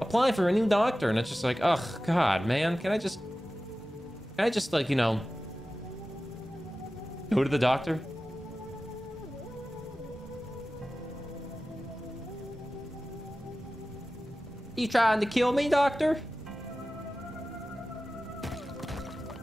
Apply for a new doctor. And it's just like, oh, God, man. Can I just can I just, like, you know, go to the doctor? You trying to kill me, doctor?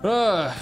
Ugh.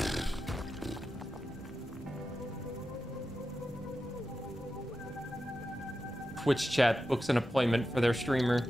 Twitch chat books an appointment for their streamer.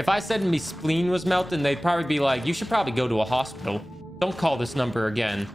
If I said my spleen was melting, they'd probably be like, you should probably go to a hospital. Don't call this number again.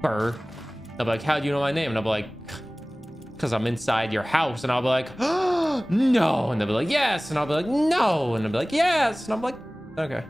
Burr. They'll be like, how do you know my name? And I'll be like, because I'm inside your house. And I'll be like, oh, no. And they'll be like, yes. And I'll be like, no. And they'll be like, yes. And I'm like, okay.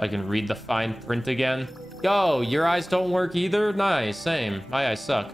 I can read the fine print again. Yo, your eyes don't work either? Nice, same. My eyes suck.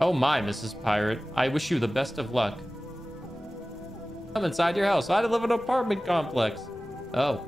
Oh my, Mrs. Pirate. I wish you the best of luck. I'm inside your house. I live in an apartment complex. Oh.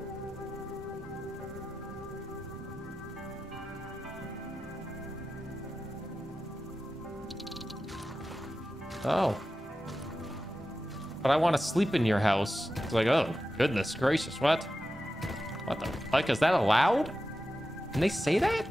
Oh. But I want to sleep in your house. It's like, oh, goodness gracious, what? What the? Like, is that allowed? Can they say that?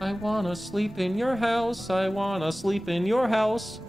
I wanna sleep in your house. I wanna sleep in your house.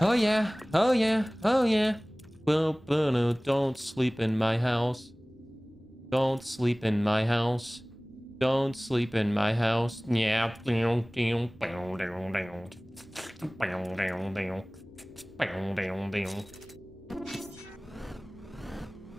Oh yeah, oh yeah, oh yeah. Don't sleep in my house. Don't sleep in my house. Don't sleep in my house. Yeah.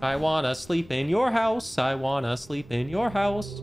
I wanna sleep in your house. I wanna sleep in your house.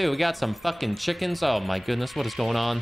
Dude, we got some fucking chickens. Oh my goodness, what is going on?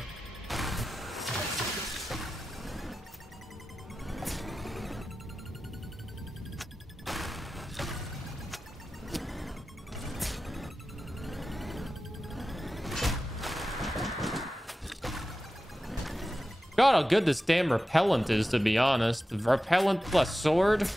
God, how good this damn repellent is, to be honest. Repellent plus sword.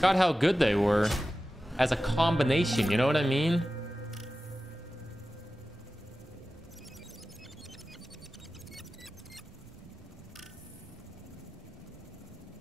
God, how good they were. As a combination, you know what I mean?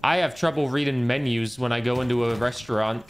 I have trouble reading menus when I go into a restaurant.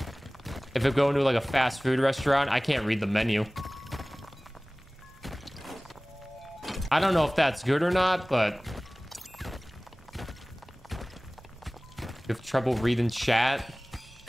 If I go into like a fast food restaurant, I can't read the menu. I don't know if that's good or not, but... You have trouble reading chat?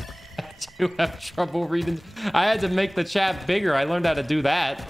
I do have trouble reading... I had to make the chat bigger. I learned how to do that.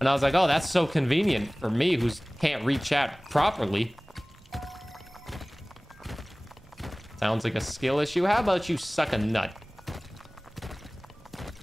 And I was like, oh, that's so convenient for me who can't read chat properly. Sounds like a skill issue. How about you suck a nut?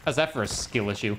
How's that for a skill issue?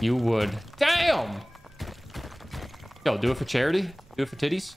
You would. Damn! Yo, do it for charity? Do it for titties?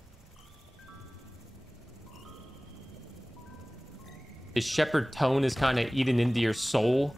His Shepard tone is kind of eating into your soul.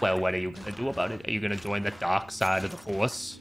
Well, what are you gonna do about it? Are you gonna join the dark side of the force?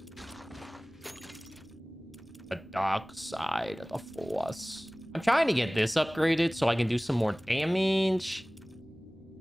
The dark side of the force. I'm trying to get this upgraded so I can do some more damage.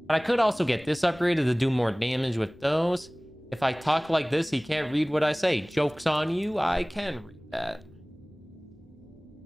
But I could also get this upgraded to do more damage with those. If I talk like this, he can't read what I say. Joke's on you, I can read that.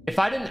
If I didn't...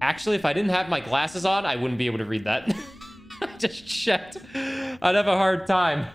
Actually, if I didn't have my glasses on, I wouldn't be able to read that. I just checked. I'd have a hard time.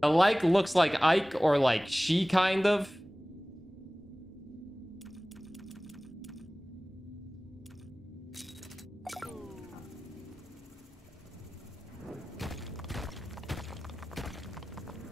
The like looks like Ike or like she kind of.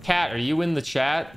Cat, are you in the chat?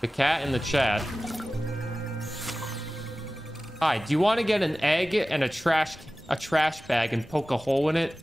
The cat in the chat. Hi, do you want to get an egg and a trash a trash bag and poke a hole in it?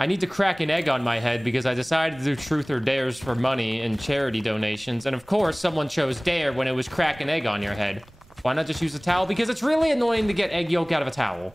I need to crack an egg on my head because I decided to do truth or dares for money and charity donations. And of course, someone chose dare when it was crack an egg on your head. Why not just use a towel? Because it's really annoying to get egg yolk out of a towel.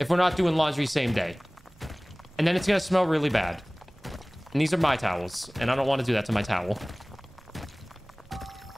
If we're not doing laundry same day. And then it's going to smell really bad. And these are my towels. And I don't want to do that to my towel.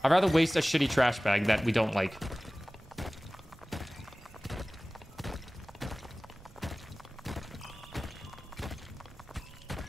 I'd rather waste a shitty trash bag that we don't like.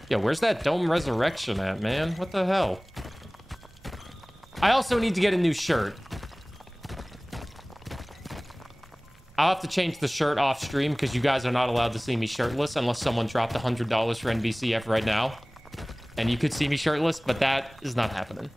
Yeah, where's that Dome Resurrection at, man? What the hell? I also need to get a new shirt. I'll have to change the shirt off stream because you guys are not allowed to see me shirtless unless someone dropped $100 for NBCF right now. And you could see me shirtless, but that is not happening.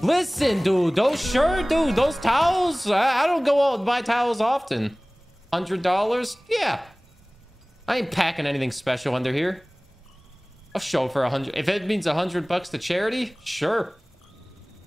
Listen, dude, those shirt, dude, those towels, I, I don't go out and buy towels often. $100? Yeah, I ain't packing anything special under here. I'll show for a hundred. If it means a hundred bucks to charity, sure.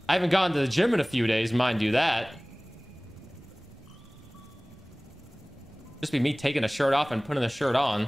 I haven't gone to the gym in a few days, mind you that. Just be me taking a shirt off and putting a shirt on.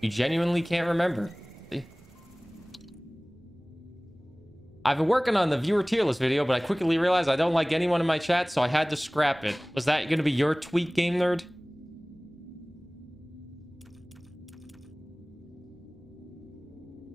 You genuinely can't remember. I've been working on the viewer tier list video, but I quickly realized I don't like anyone in my chat, so I had to scrap it. Was that going to be your tweet, Game Nerd?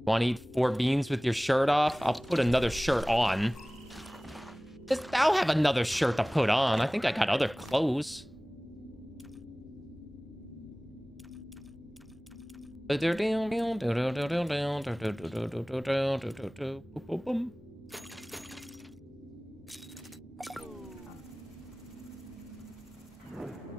Want to eat four beans with your shirt off? I'll put another shirt on. Just, I'll have another shirt to put on. I think I got other clothes.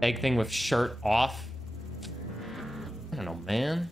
Egg thing with shirt off. I don't know, man.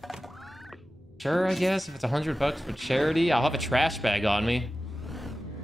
Sure, I guess. If it's a hundred bucks for charity, I'll have a trash bag on me.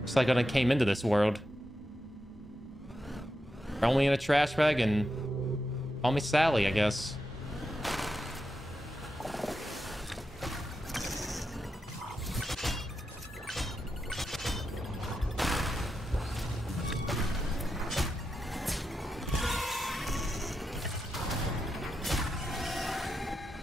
Just like when I came into this world. Only in a trash bag and call me Sally, I guess.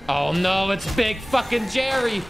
Oh no, it's big fucking Jerry.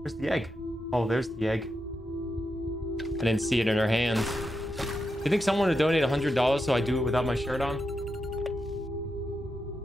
Where's the egg? Oh, there's the egg. I didn't see it in her hand. Do you think someone would donate $100 so I do it without my shirt on?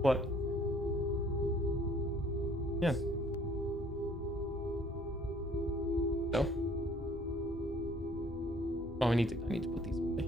What? Yeah. I need to I need to put these away.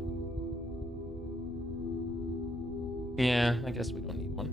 Yeah, I guess we don't need one.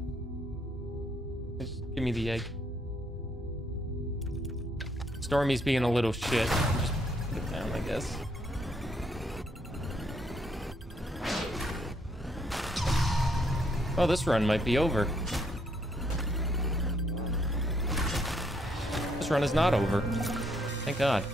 Just give me the egg. Stormy's being a little shit. Just put it down, I guess. Oh, this run might be over. This run is not over. Thank God.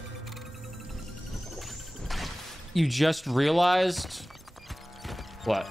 You just realized... What?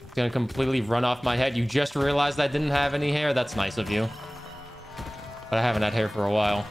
It's gonna completely run off my head. You just realized I didn't have any hair? That's nice of you. But I haven't had hair for a while.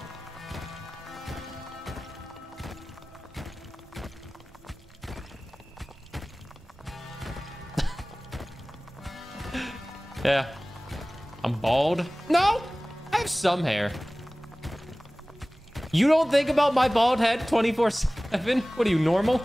yeah. I'm bald. No! I have some hair. You don't think about my bald head 24-7? What are you, normal?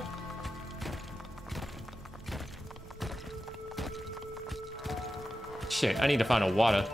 Shit, I need to find a water.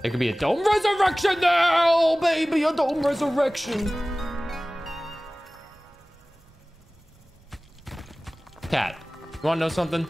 There could be a dome resurrection! Oh, baby, a dome resurrection! Cat, you wanna know something?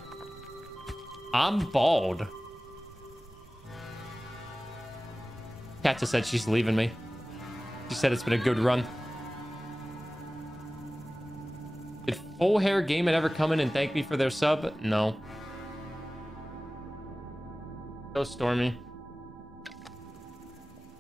I'm bald. Just said she's leaving me. She said it's been a good run. Did Full Hair Gaming ever come in and thank me for their sub? No. Go Stormy.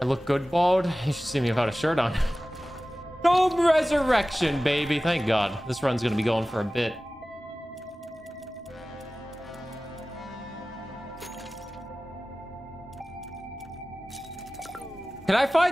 I look good bald. You should see me without a shirt on. Dome Resurrection, baby. Thank God. This run's gonna be going for a bit.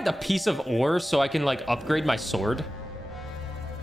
A piece of ore so I can like upgrade my sword?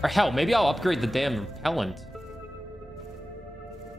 Or hell, maybe I'll upgrade the damn repellent.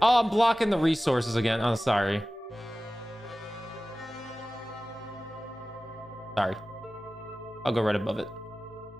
Oh, I'm blocking the resources again. Oh, sorry. Sorry. I'll go right above it.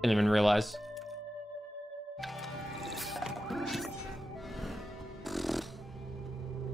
Didn't even realize.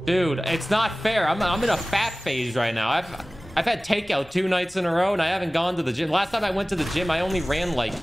Dude, it's not fair. I'm, I'm in a fat phase right now. I've I've had takeout two nights in a row and I haven't gone to the gym. Last time I went to the gym, I only ran like... I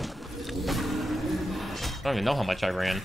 don't even know how much I ran.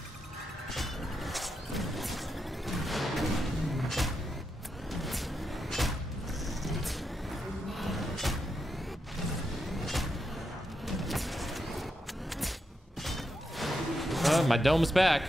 Uh, my dome's back.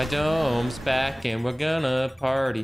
My dome's back and we're gonna party.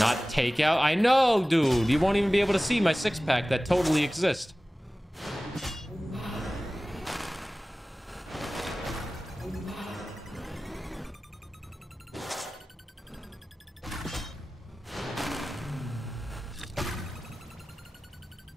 Not takeout. I know, dude. You won't even be able to see my six pack that totally exists.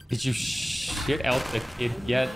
Did you shit out the kid yet?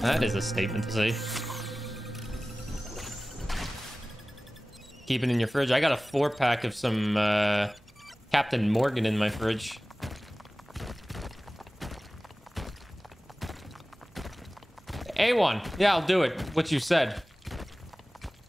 That is a statement to say. Keep it in your fridge. I got a four pack of some uh, Captain Morgan in my fridge. A1. Yeah, I'll do it. What you said.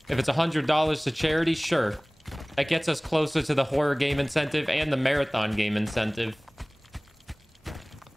If it's $100 to charity, sure. That gets us closer to the horror game incentive and the marathon game incentive.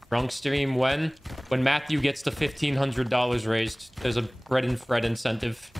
Drunk stream when? When Matthew gets to $1,500 raised. There's a bread and Fred incentive.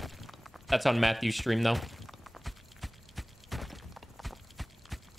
That's on Matthew's stream, though.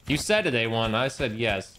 You said it, A1. I said yes.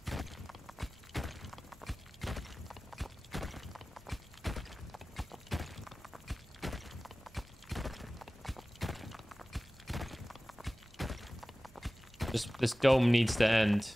This, this dome needs to end.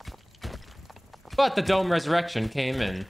But the dome resurrection came in.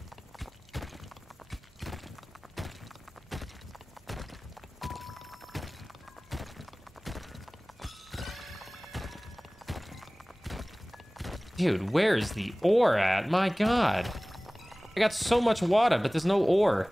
Dude, where is the ore at? My god. I got so much water, but there's no ore.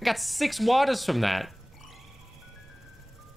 I got six waters from that.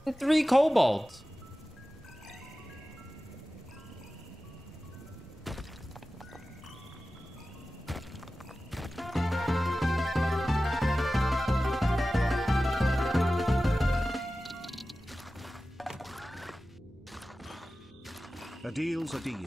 And three cobalt. Deal's a deal.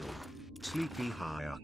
Sleepy Hayek.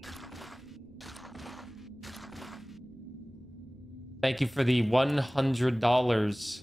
Thank you for the $100.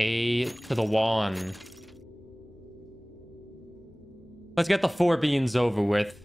A to the wand. Let's get the four beans over with.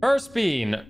First bean.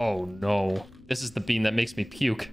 Oh no. This is the bean that makes me puke.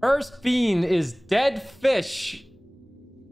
First bean is dead fish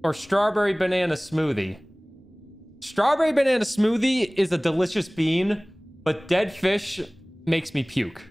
or strawberry banana smoothie. Strawberry banana smoothie is a delicious bean, but dead fish makes me puke.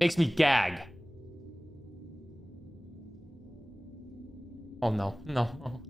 Makes me gag. Oh no, no. no.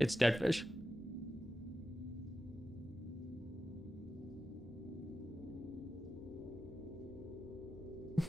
It's dead fish.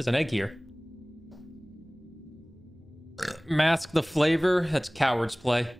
There's an egg here. Mask the flavor. That's coward's play.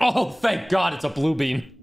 Oh, thank God it's a blue bean.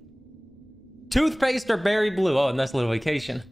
Toothpaste or berry blue? Oh, and that's little vacation.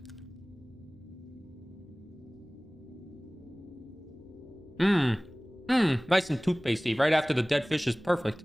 Mmm. Mmm. Nice and toothpastey. Right after the dead fish is perfect.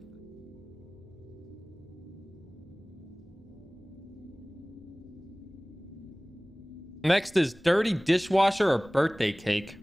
Next is dirty dishwasher or birthday cake.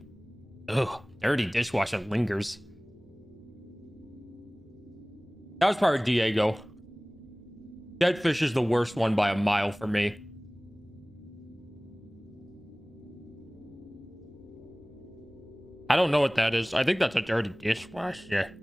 Ugh, dirty dishwasher lingers. That was probably Diego. Dead fish is the worst one by a mile for me. I don't know what that is. I think that's a dirty dishwasher.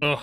Ugh.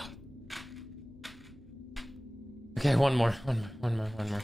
Okay, one more, one more, one more, one more.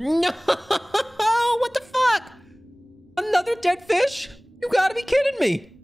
No! What the fuck? Another dead fish? You gotta be kidding me.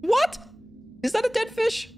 What? Is that a dead fish?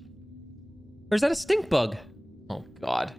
Or is that a stink bug? Oh, God.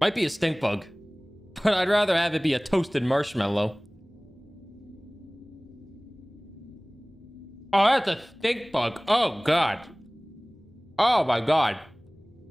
Might be a stink bug. But I'd rather have it be a toasted marshmallow. Oh, that's a stink bug. Oh, God. Oh, my God.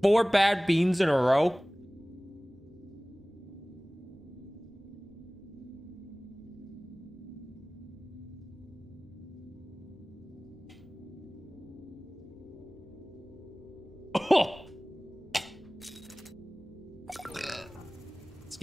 Four bad beans in a row?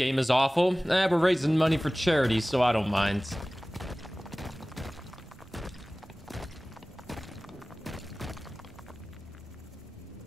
Game is awful. Eh, we're raising money for charity, so I don't mind.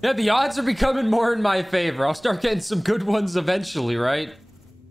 Yeah, the odds are becoming more in my favor. I'll start getting some good ones eventually, right?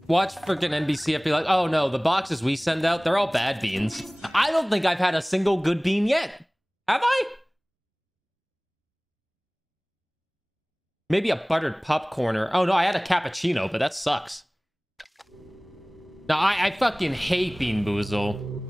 Watch freaking NBCF be like, oh no, the boxes we send out, they're all bad beans. I don't think I've had a single good bean yet. Have I? Maybe a buttered popcorner. Oh no, I had a cappuccino, but that sucks. No, I, I fucking hate Bean Boozle.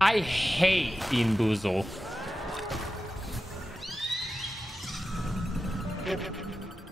I hate Bean Boozle.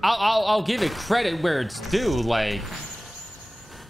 I'll, I'll, I'll give it credit where it's due. Like,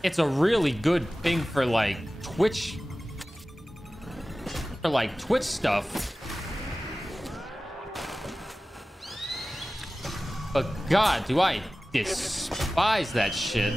it's a really good thing for like Twitch, for like Twitch stuff. But God, do I despise that shit.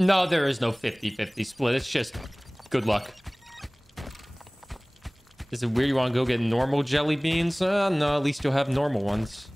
No, there is no 50-50 split. It's just good luck. Is it weird you want to go get normal jelly beans? Uh, no, at least you'll have normal ones.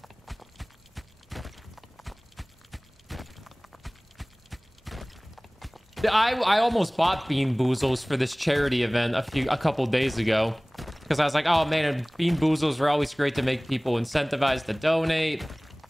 I, I almost bought Bean Boozles for this charity event a few a couple days ago. Because I was like, oh man, Bean Boozles were always great to make people incentivized to donate.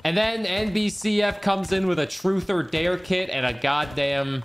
And then NBCF comes in with a truth or dare kit and a goddamn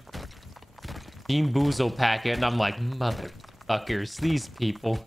Bean Boozle packet. And I'm like, motherfuckers, these people.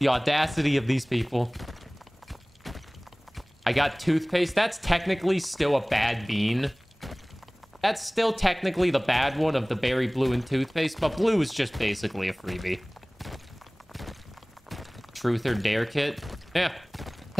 The audacity of these people. I got toothpaste. That's technically still a bad bean. That's still technically the bad one of the berry blue and toothpaste, but blue is just basically a freebie. Truth or dare kit. Yeah.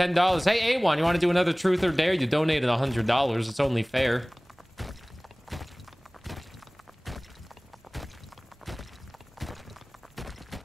$10. Hey, A1, you want to do another truth or dare? You donated $100. It's only fair.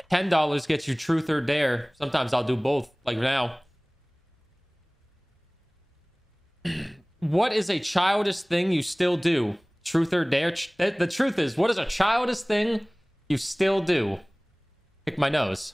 $10 gets you truth or dare. Sometimes I'll do both, like now. what is a childish thing you still do? Truth or dare? The truth is, what is a childish thing you still do? Pick my nose.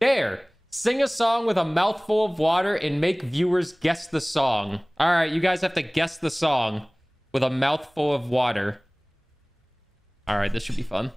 Dare. Sing a song with a mouthful of water and make viewers guess the song. All right, you guys have to guess the song with a mouthful of water. All right, this should be fun.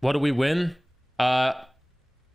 What do we win? Uh,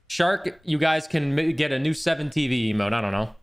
Shark, you guys can get a new 7 TV emote. I don't know.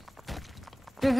I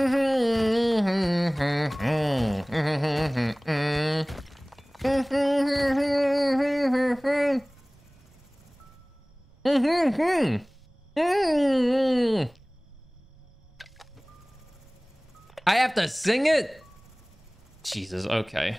have to sing it? Jesus, okay.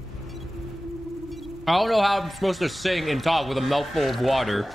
I don't know how I'm supposed to sing and talk with a mouthful of water.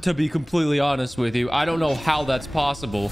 To be completely honest with you, I don't know how that's possible.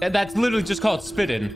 And that's literally just called spitting.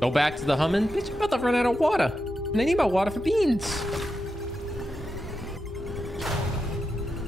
Go back to the humming. Bitch, you're about to run out of water. And I need my water for beans.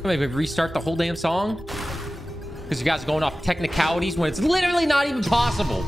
Maybe restart the whole damn song? Because you guys are going off technicalities when it's literally not even possible.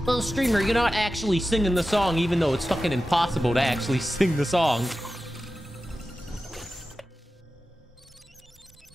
Little streamer, you're not actually singing the song, even though it's fucking impossible to actually sing the song.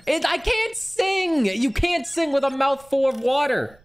It, I can't sing! You can't sing with a mouthful of water.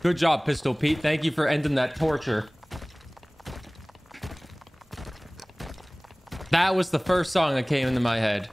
Good job, Pistol Pete. Thank you for ending that torture. That was the first song that came into my head.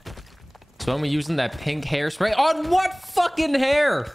So I'm using that pink hairspray on what fucking hair.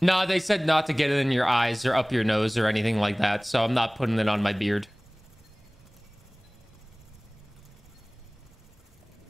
No, they said not to get it in your eyes or up your nose or anything like that, so I'm not putting it on my beard.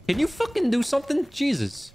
Can you fucking do something? Jesus.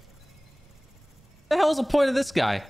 The hell is the point of this guy?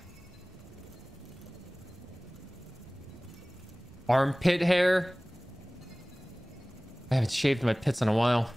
Armpit hair? I haven't shaved my pits in a while.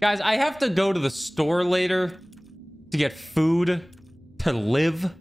Guys, I have to go to the store later to get food to live.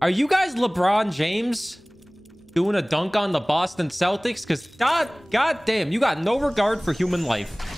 Are you guys LeBron James doing a dunk on the Boston Celtics? Because god, god damn, you got no regard for human life.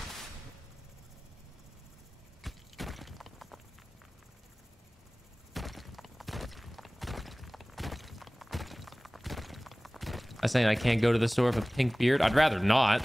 Saying I can't go to the store with a pink beard. I'd rather not.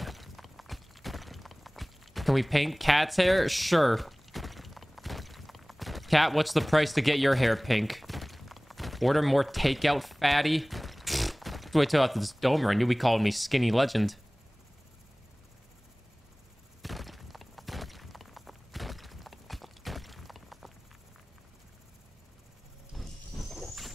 Can we paint cat's hair? Sure. Cat, what's the price to get your hair pink? Order more takeout, fatty. Wait till after this domer run. You'll be calling me skinny legend.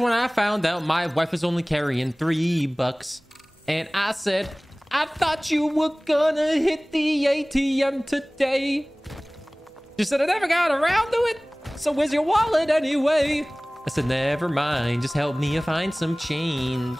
When I found out my wife was only carrying three bucks. And I said, I thought you were gonna hit the ATM today. She said, I never got around to it. So where's your wallet anyway? I said, never mind. Just help me find some change.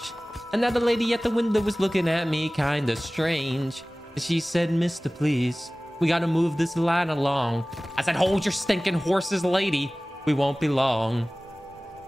Another lady at the window was looking at me kinda strange. She said, Mister, please, we gotta move this line along. I said, hold your stinking horses, lady. We won't be long.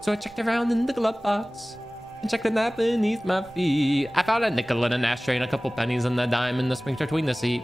So I checked around in the glove box and checked the map beneath my feet. I found a nickel and an ashtray and a couple pennies and a dime in the sphincter between the seat.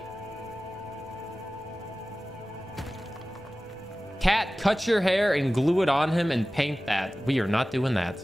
Cat, cut your hair and glue it on him and paint that. We are not doing that.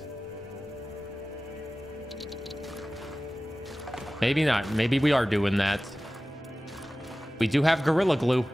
Maybe not. Maybe we are doing that. We do have Gorilla Glue.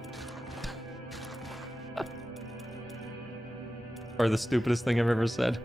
Or the stupidest thing I've ever said.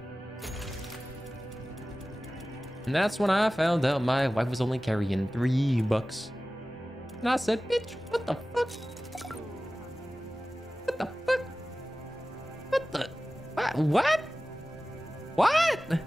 And that's when I found out my wife was only carrying three bucks. And I said, bitch, what the fuck? What the fuck? What the? What? What? What?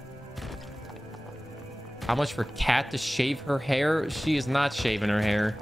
How much for Cat to shave her hair? She is not shaving her hair.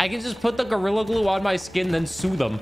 I can just put the Gorilla Glue on my skin, then sue them.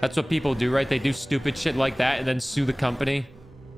That's what people do, right? They do stupid shit like that and then sue the company.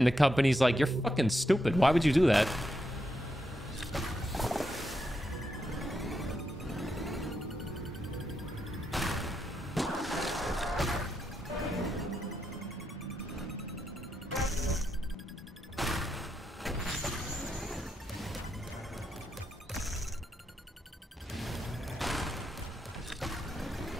And the company's like, you're fucking stupid. Why would you do that?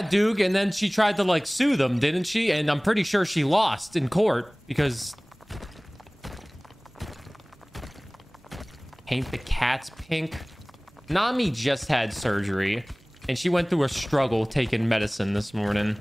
Yeah, Duke, and then she tried to like sue them, didn't she? And I'm pretty sure she lost in court because paint the cats pink. Nami just had surgery and she went through a struggle taking medicine this morning.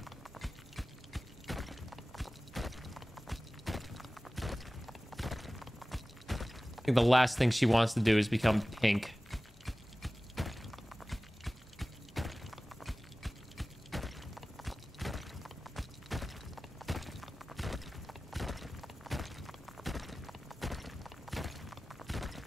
I think the last thing she wants to do is become pink.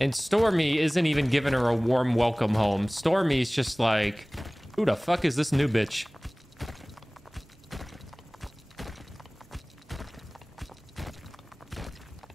And Stormy isn't even giving her a warm welcome home. Stormy's just like, who the fuck is this new bitch?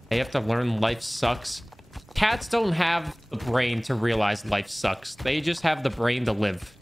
They have to learn life sucks. Cats don't have the brain to realize life sucks. They just have the brain to live.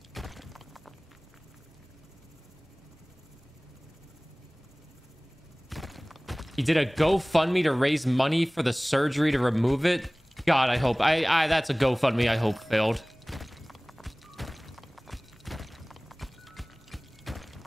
He did a GoFundMe to raise money for the surgery to remove it. God, I hope. I, I that's a GoFundMe I hope failed.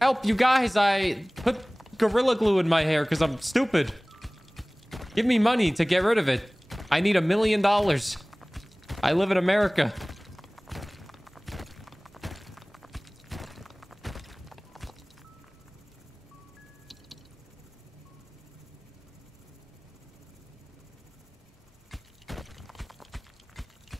Help, you guys. I put Gorilla Glue in my hair because I'm stupid. Give me money to get rid of it. I need a million dollars. I live in America.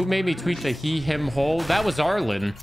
Who made me tweet the he, him, hole? That was Arlen.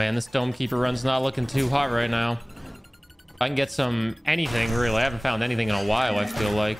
Man, this Dome Keeper run's not looking too hot right now. I can get some anything, really. I haven't found anything in a while, I feel like.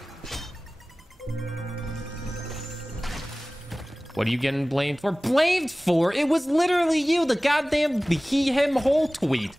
What are you getting blamed for? Blamed for? It was literally you, the goddamn he, him, whole tweet.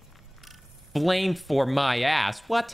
Blamed for my ass. What?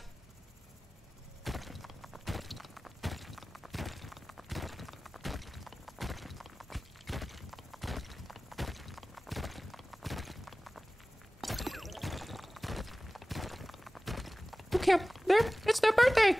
Okay, there, it's their birthday.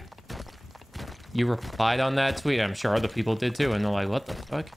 You replied on that tweet. I'm sure other people did too. And they're like, what the fuck?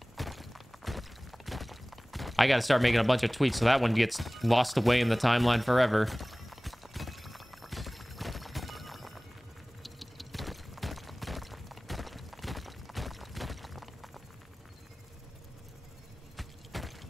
I gotta start making a bunch of tweets so that one gets lost away in the timeline forever.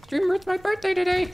Streamer, it's my birthday today.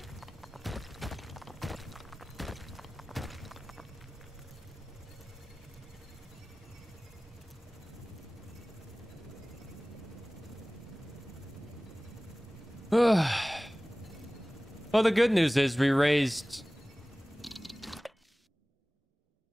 Well, the good news is we raised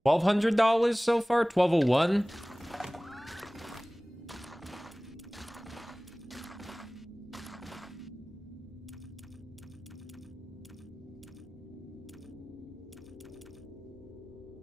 $1,200 so far, 1201.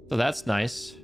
So that's nice.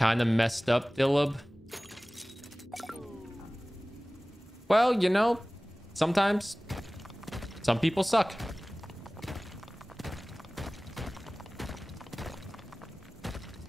Kind of messed up, Dillab. Well, you know, sometimes some people suck.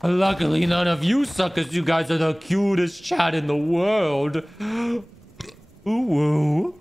Luckily, none of you suckers. You guys are the cutest chat in the world. Ooh,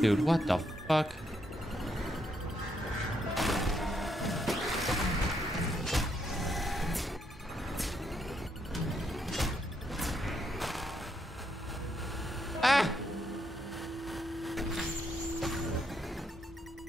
Dude, what the fuck? Ah!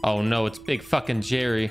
Oh no, it's big fucking Jerry.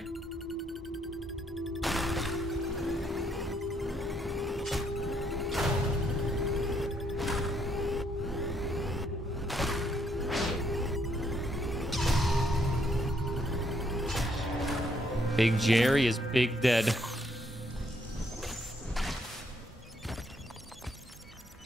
Big Jerry is big dead.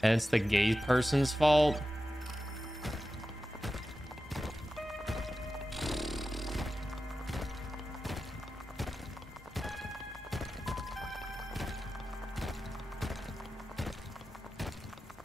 And it's the gay person's fault.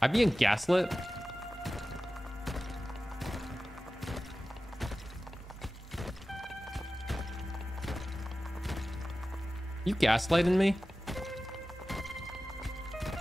I being gaslit? Gaslighting me?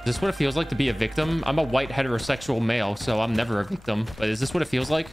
Is this what it feels like to be a victim? I'm a white heterosexual male, so I'm never a victim. But is this what it feels like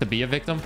to be a victim?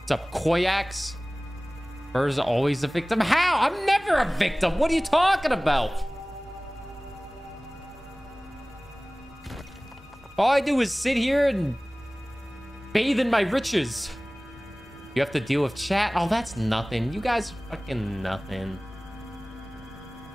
What's up, Koyax? Burr's always a victim? How? I'm never a victim. What are you talking about? All I do is sit here and bathe in my riches. You have to deal with chat? Oh, that's nothing. You guys fucking nothing.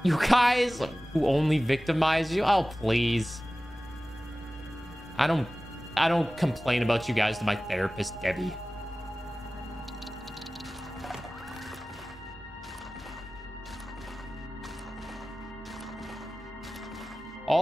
You guys who only victimize you? Oh, please. I don't I don't complain about you guys to my therapist, Debbie.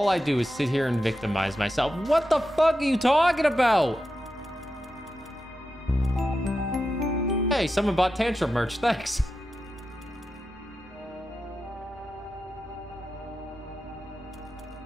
All I do is sit here and victimize myself. What the fuck are you talking about? Hey, someone bought Tantrum merch. Thanks.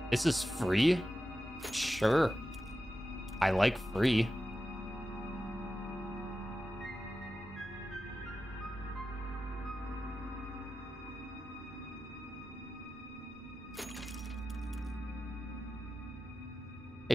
This is free? Sure. I like free.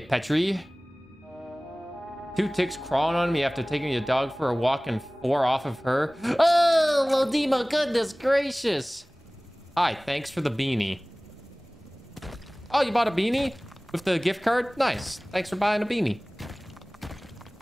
Petri. Two ticks crawling on me after taking a dog for a walk and four off of her. Oh, Lodima, goodness gracious. Hi, thanks for the beanie. Oh, you bought a beanie with the gift card? Nice. Thanks for buying a beanie.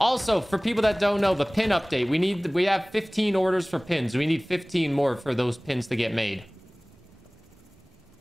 Also, for people that don't know, the pin update. We need we have 15 orders for pins. We need 15 more for those pins to get made.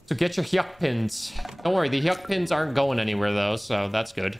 So get your Hyuk pins. Don't worry, the Hyuk pins aren't going anywhere though, so that's good.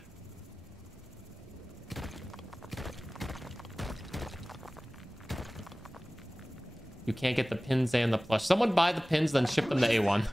You can't get the pins and the plush. Someone buy the pins, then ship them to A1.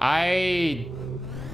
I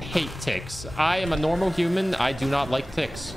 hate ticks. I am a normal human. I do not like ticks.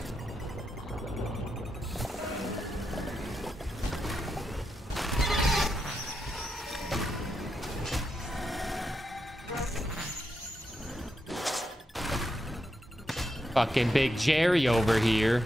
Fucking big Jerry over here.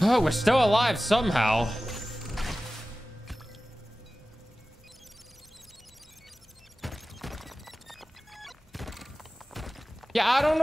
Oh, we're still alive somehow.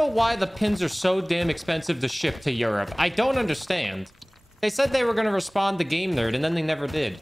Know why the pins are so damn expensive to ship to Europe. I don't understand. They said they were going to respond to Game Nerd, and then they never did.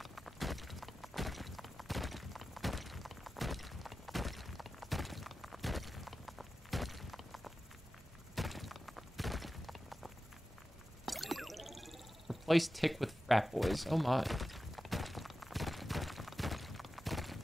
Replace Tick with Frat Boys. Oh my.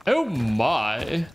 Oh my.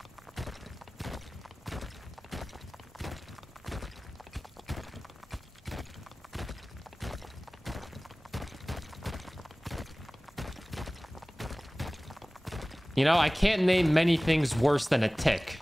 You know, I can't name many things worse than a tick.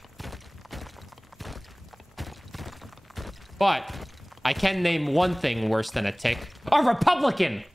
But I can name one thing worse than a tick. A Republican!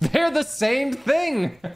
They're the same thing!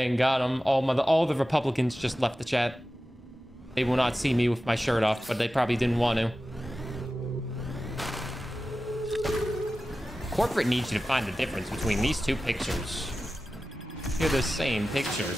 Dang, got them. All, all the Republicans just left the chat. They will not see me with my shirt off, but they probably didn't want to. Corporate needs you to find the difference between these two pictures. They're the same picture.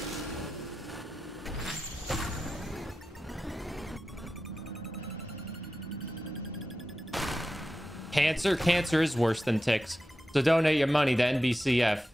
Cancer? Cancer is worse than ticks. So donate your money to NBCF.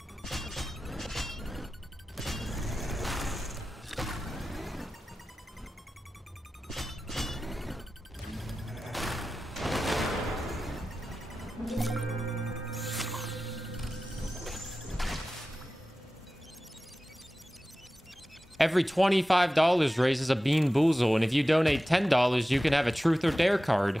Every $25 raises a Bean Boozle, and if you donate $10, you can have a Truth or Dare card.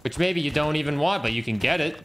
Which maybe you don't even want, but you can get it.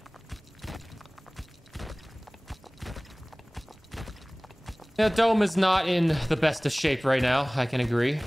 Yeah, Dome is not in the best of shape right now, I can agree.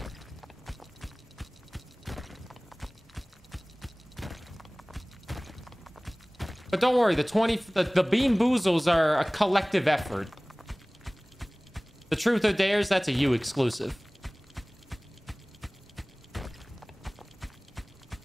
But don't worry, the 20 the, the Bean Boozles are a collective effort. The Truth or Dares, that's a you exclusive.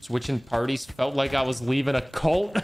Switching parties felt like I was leaving a cult.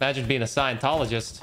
Imagine being a Scientologist.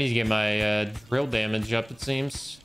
Need to get my uh, drill damage up, it seems.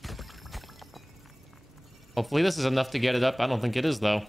Hopefully this is enough to get it up. I don't think it is, though.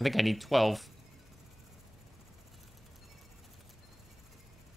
I think I need 12.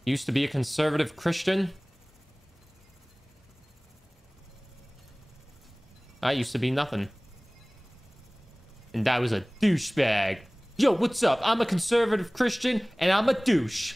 Used to be a conservative Christian. I used to be nothing. And I was a douchebag. Yo, what's up? I'm a conservative Christian, and I'm a douche.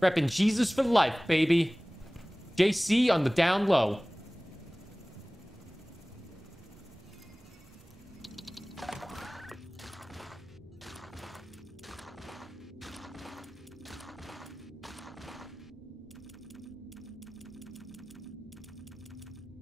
Repping Jesus for life, baby. JC on the down low.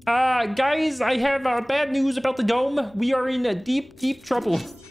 Uh, guys, I have uh, bad news about the dome. We are in uh, deep, deep trouble.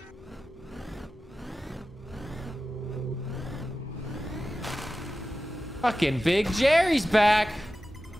Fucking Big Jerry's back.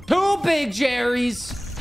Two Big Jerry's.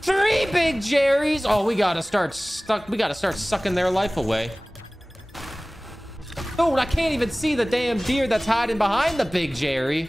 Three Big Jerry's. Oh, we gotta start stuck. We gotta start sucking their life away. Dude, I can't even see the damn deer that's hiding behind the Big Jerry.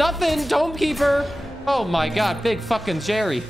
Nothing, Dome Keeper. Oh my god, big fucking Jerry.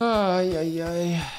Ay, ay, ay.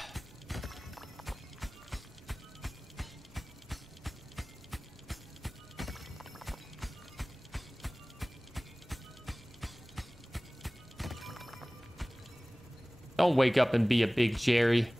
Don't wake up and be a big Jerry.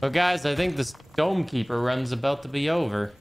Well, guys, I think this Dome Keeper run's about to be over.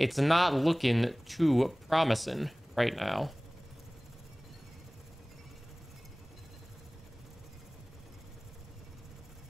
It's not looking too promising right now.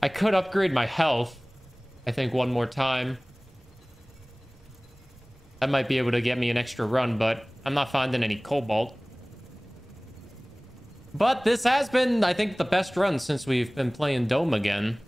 I could upgrade my health, I think, one more time. That might be able to get me an extra run, but I'm not finding any cobalt. But this has been, I think, the best run since we've been playing Dome again.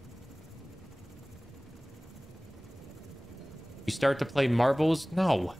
You start to play marbles? No.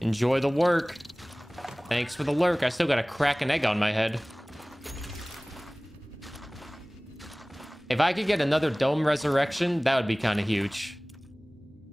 Enjoy the work. Thanks for the lurk. I still got a crack an egg on my head. If I could get another Dome Resurrection, that would be kind of huge.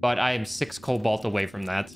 But I am six Cobalt away from that.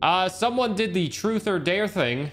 Uh, someone did the Truth or Dare thing.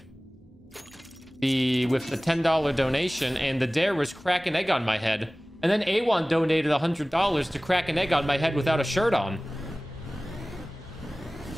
The, with the $10 donation, and the dare was crack an egg on my head. And then A1 donated $100 to crack an egg on my head without a shirt on.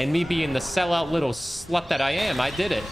And me being the sellout little slut that I am, I did it.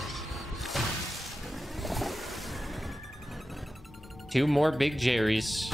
Two more big Jerry's.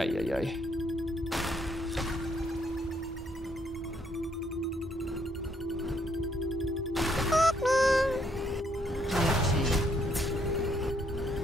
Ay, ay, ay.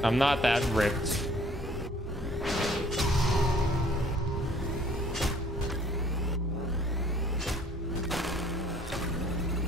I'm not that ripped.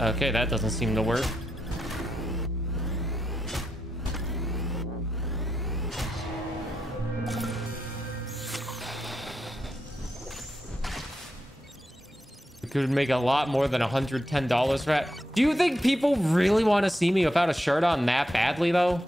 Okay, that doesn't seem to work. We could make a lot more than $110 for that. Do you think people really want to see me without a shirt on that badly, though?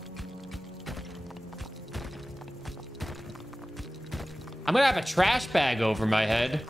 I'm gonna have a trash bag over my head.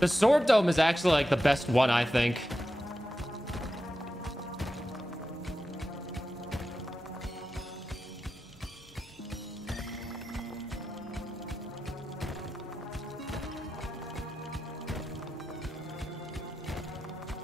The sword dome is actually like the best one, I think.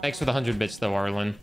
Thanks for the 100 bits, though, Arlen.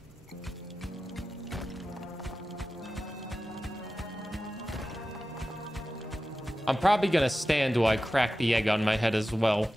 I'm probably gonna stand while I crack the egg on my head as well.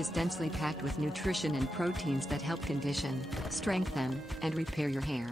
Is densely packed with nutrition and proteins that help condition, strengthen, and repair your hair.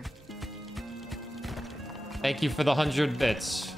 Thank you for the 100 bits.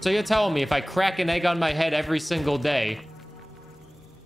So you're telling me if I crack an egg on my head every single day,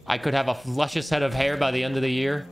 I could have a luscious head of hair by the end of the year?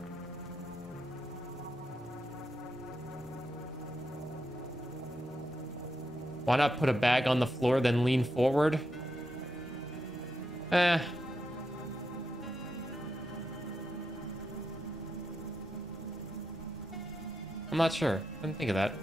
Why not put a bag on the floor, then lean forward? Eh. I'm not sure. I didn't think of that.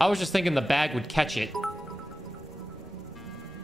I was just thinking the bag would catch it.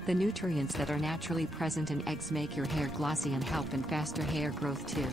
The nutrients that are naturally present in eggs make your hair glossy and help in faster hair growth too.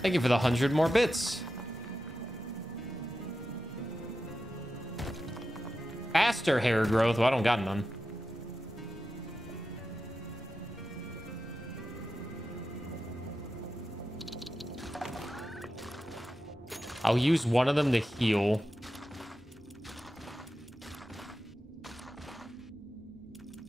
Thank you for the 100 more bits. Faster hair growth? Well, I don't got none. I'll use one of them to heal.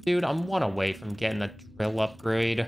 Dude, I'm one away from getting a drill upgrade.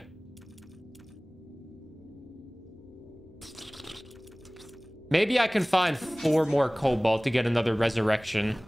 Maybe I can find four more cobalt to get another resurrection.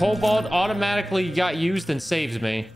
Cobalt automatically got used and saves me.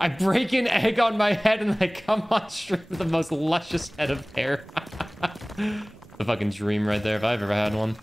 I break an egg on my head and I come on stream with the most luscious head of hair. the fucking dream right there if I've ever had one.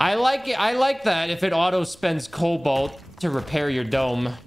I like it. I like that if it auto spends cobalt to repair your dome.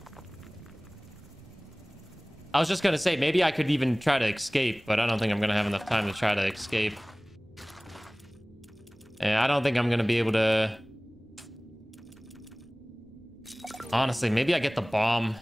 I was just gonna say maybe I could even try to escape, but I don't think I'm gonna have enough time to try to escape. And I don't think I'm gonna be able to Honestly, maybe I get the bomb.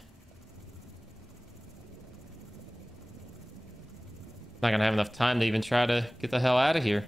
Not gonna have enough time to even try to get the hell out of here.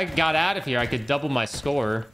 I got out of here, I could double my score.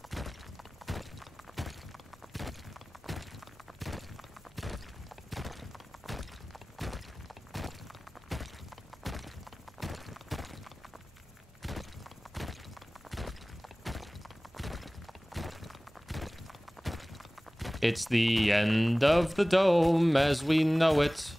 It's the end of the dome as we know it.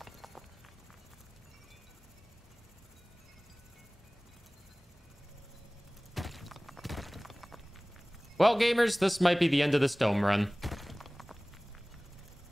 Gamers, this might be the end of this dome run.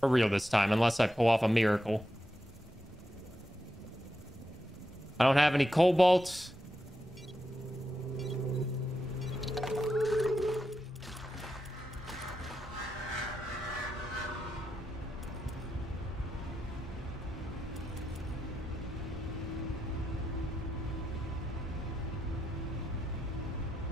For real this time, unless I pull off a miracle. I don't have any cobalt.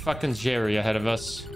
Fucking Jerry ahead of us.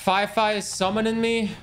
Fi-Fi is summoning me?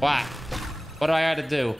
What? What do I have to do?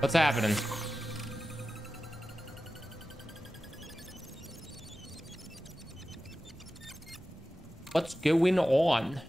What's happening? What's going on?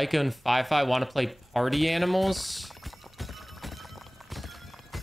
Micah and Fi-Fi want to play party animals?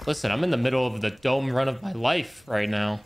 Listen, I'm in the middle of the dome run of my life right now.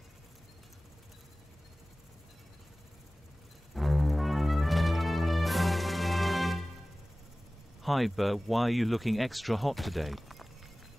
Hi Bert, why are you looking extra hot today?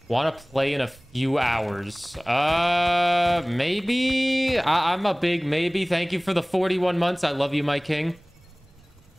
Want to play in a few hours? Uh, maybe? I I'm a big maybe. Thank you for the 41 months. I love you, my king.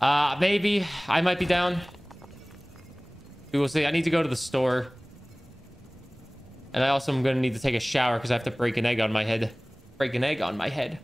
Uh, maybe. I might be down. We will see. I need to go to the store. And I also am going to need to take a shower because I have to break an egg on my head. Break an egg on my head.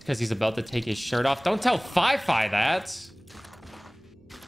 Because he's about to take his shirt off. Don't tell Fi-Fi that.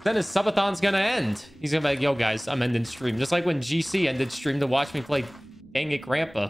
Then his subathon's gonna end. He's gonna be like, yo guys, I'm ending stream. Just like when GC ended stream to watch me play Dang It Grandpa.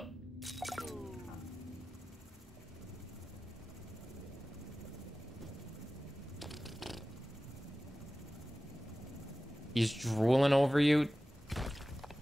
He's drooling over you.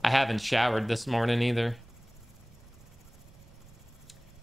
I haven't showered this morning either.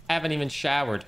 I haven't even showered.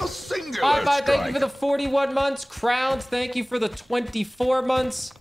A singular Bye bye. Thank you for the 41 months. Crowns, thank you for the 24 months.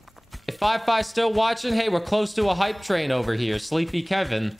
If Fi Fi still watching, hey, we're close to a hype train over here. Sleepy Kevin.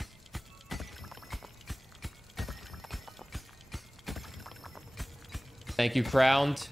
Thank you, Crowned.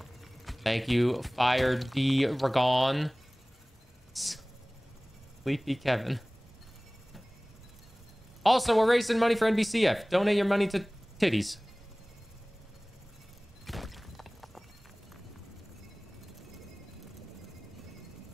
Thank you, Fire D Ragon. Sleepy Kevin. Also, we're raising money for NBCF. Donate your money to titties.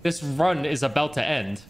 This run is about to end.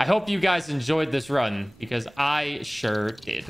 I hope you guys enjoyed this run because I sure did.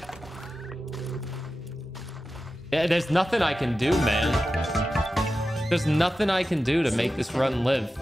Yeah, there's nothing I can do, man. There's nothing I can do to make this run live.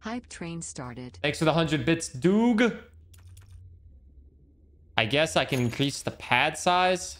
Hype train started. Thanks for the 100 bits, Doog. I guess I can increase the pad size.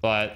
But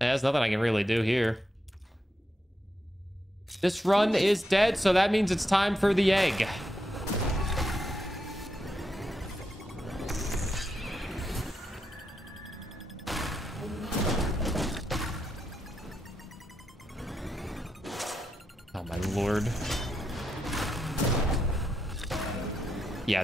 eh, there's nothing I can really do here. This run is dead, so that means it's time for the egg.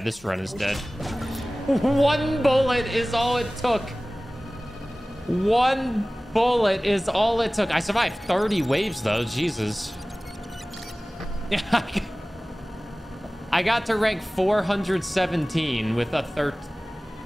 This run is dead. One bullet is all it took. One bullet is all it took. I survived 30 waves though. Jesus. Yeah. I got to rank 417 with a third.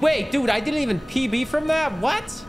Wait, dude, I didn't even PB from that? What?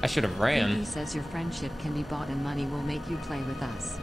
I should have ran. Pinky says your friendship can be bought and money will make you play with us.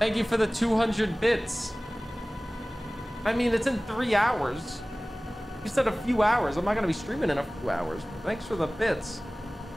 Thank you for the 200 bits. I mean, it's in three hours. You said a few hours. I'm not going to be streaming in a few hours. Thanks for the bits.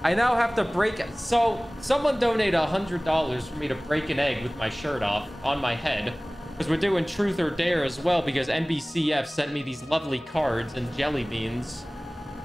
I now have to break it. So, someone donated $100 for me to break an egg with my shirt off on my head. Because we're doing Truth or Dare as well because NBCF sent me these lovely cards and jelly beans.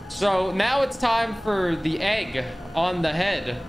So, now it's time for the egg on the head.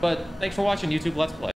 But thanks for watching YouTube Let's Play.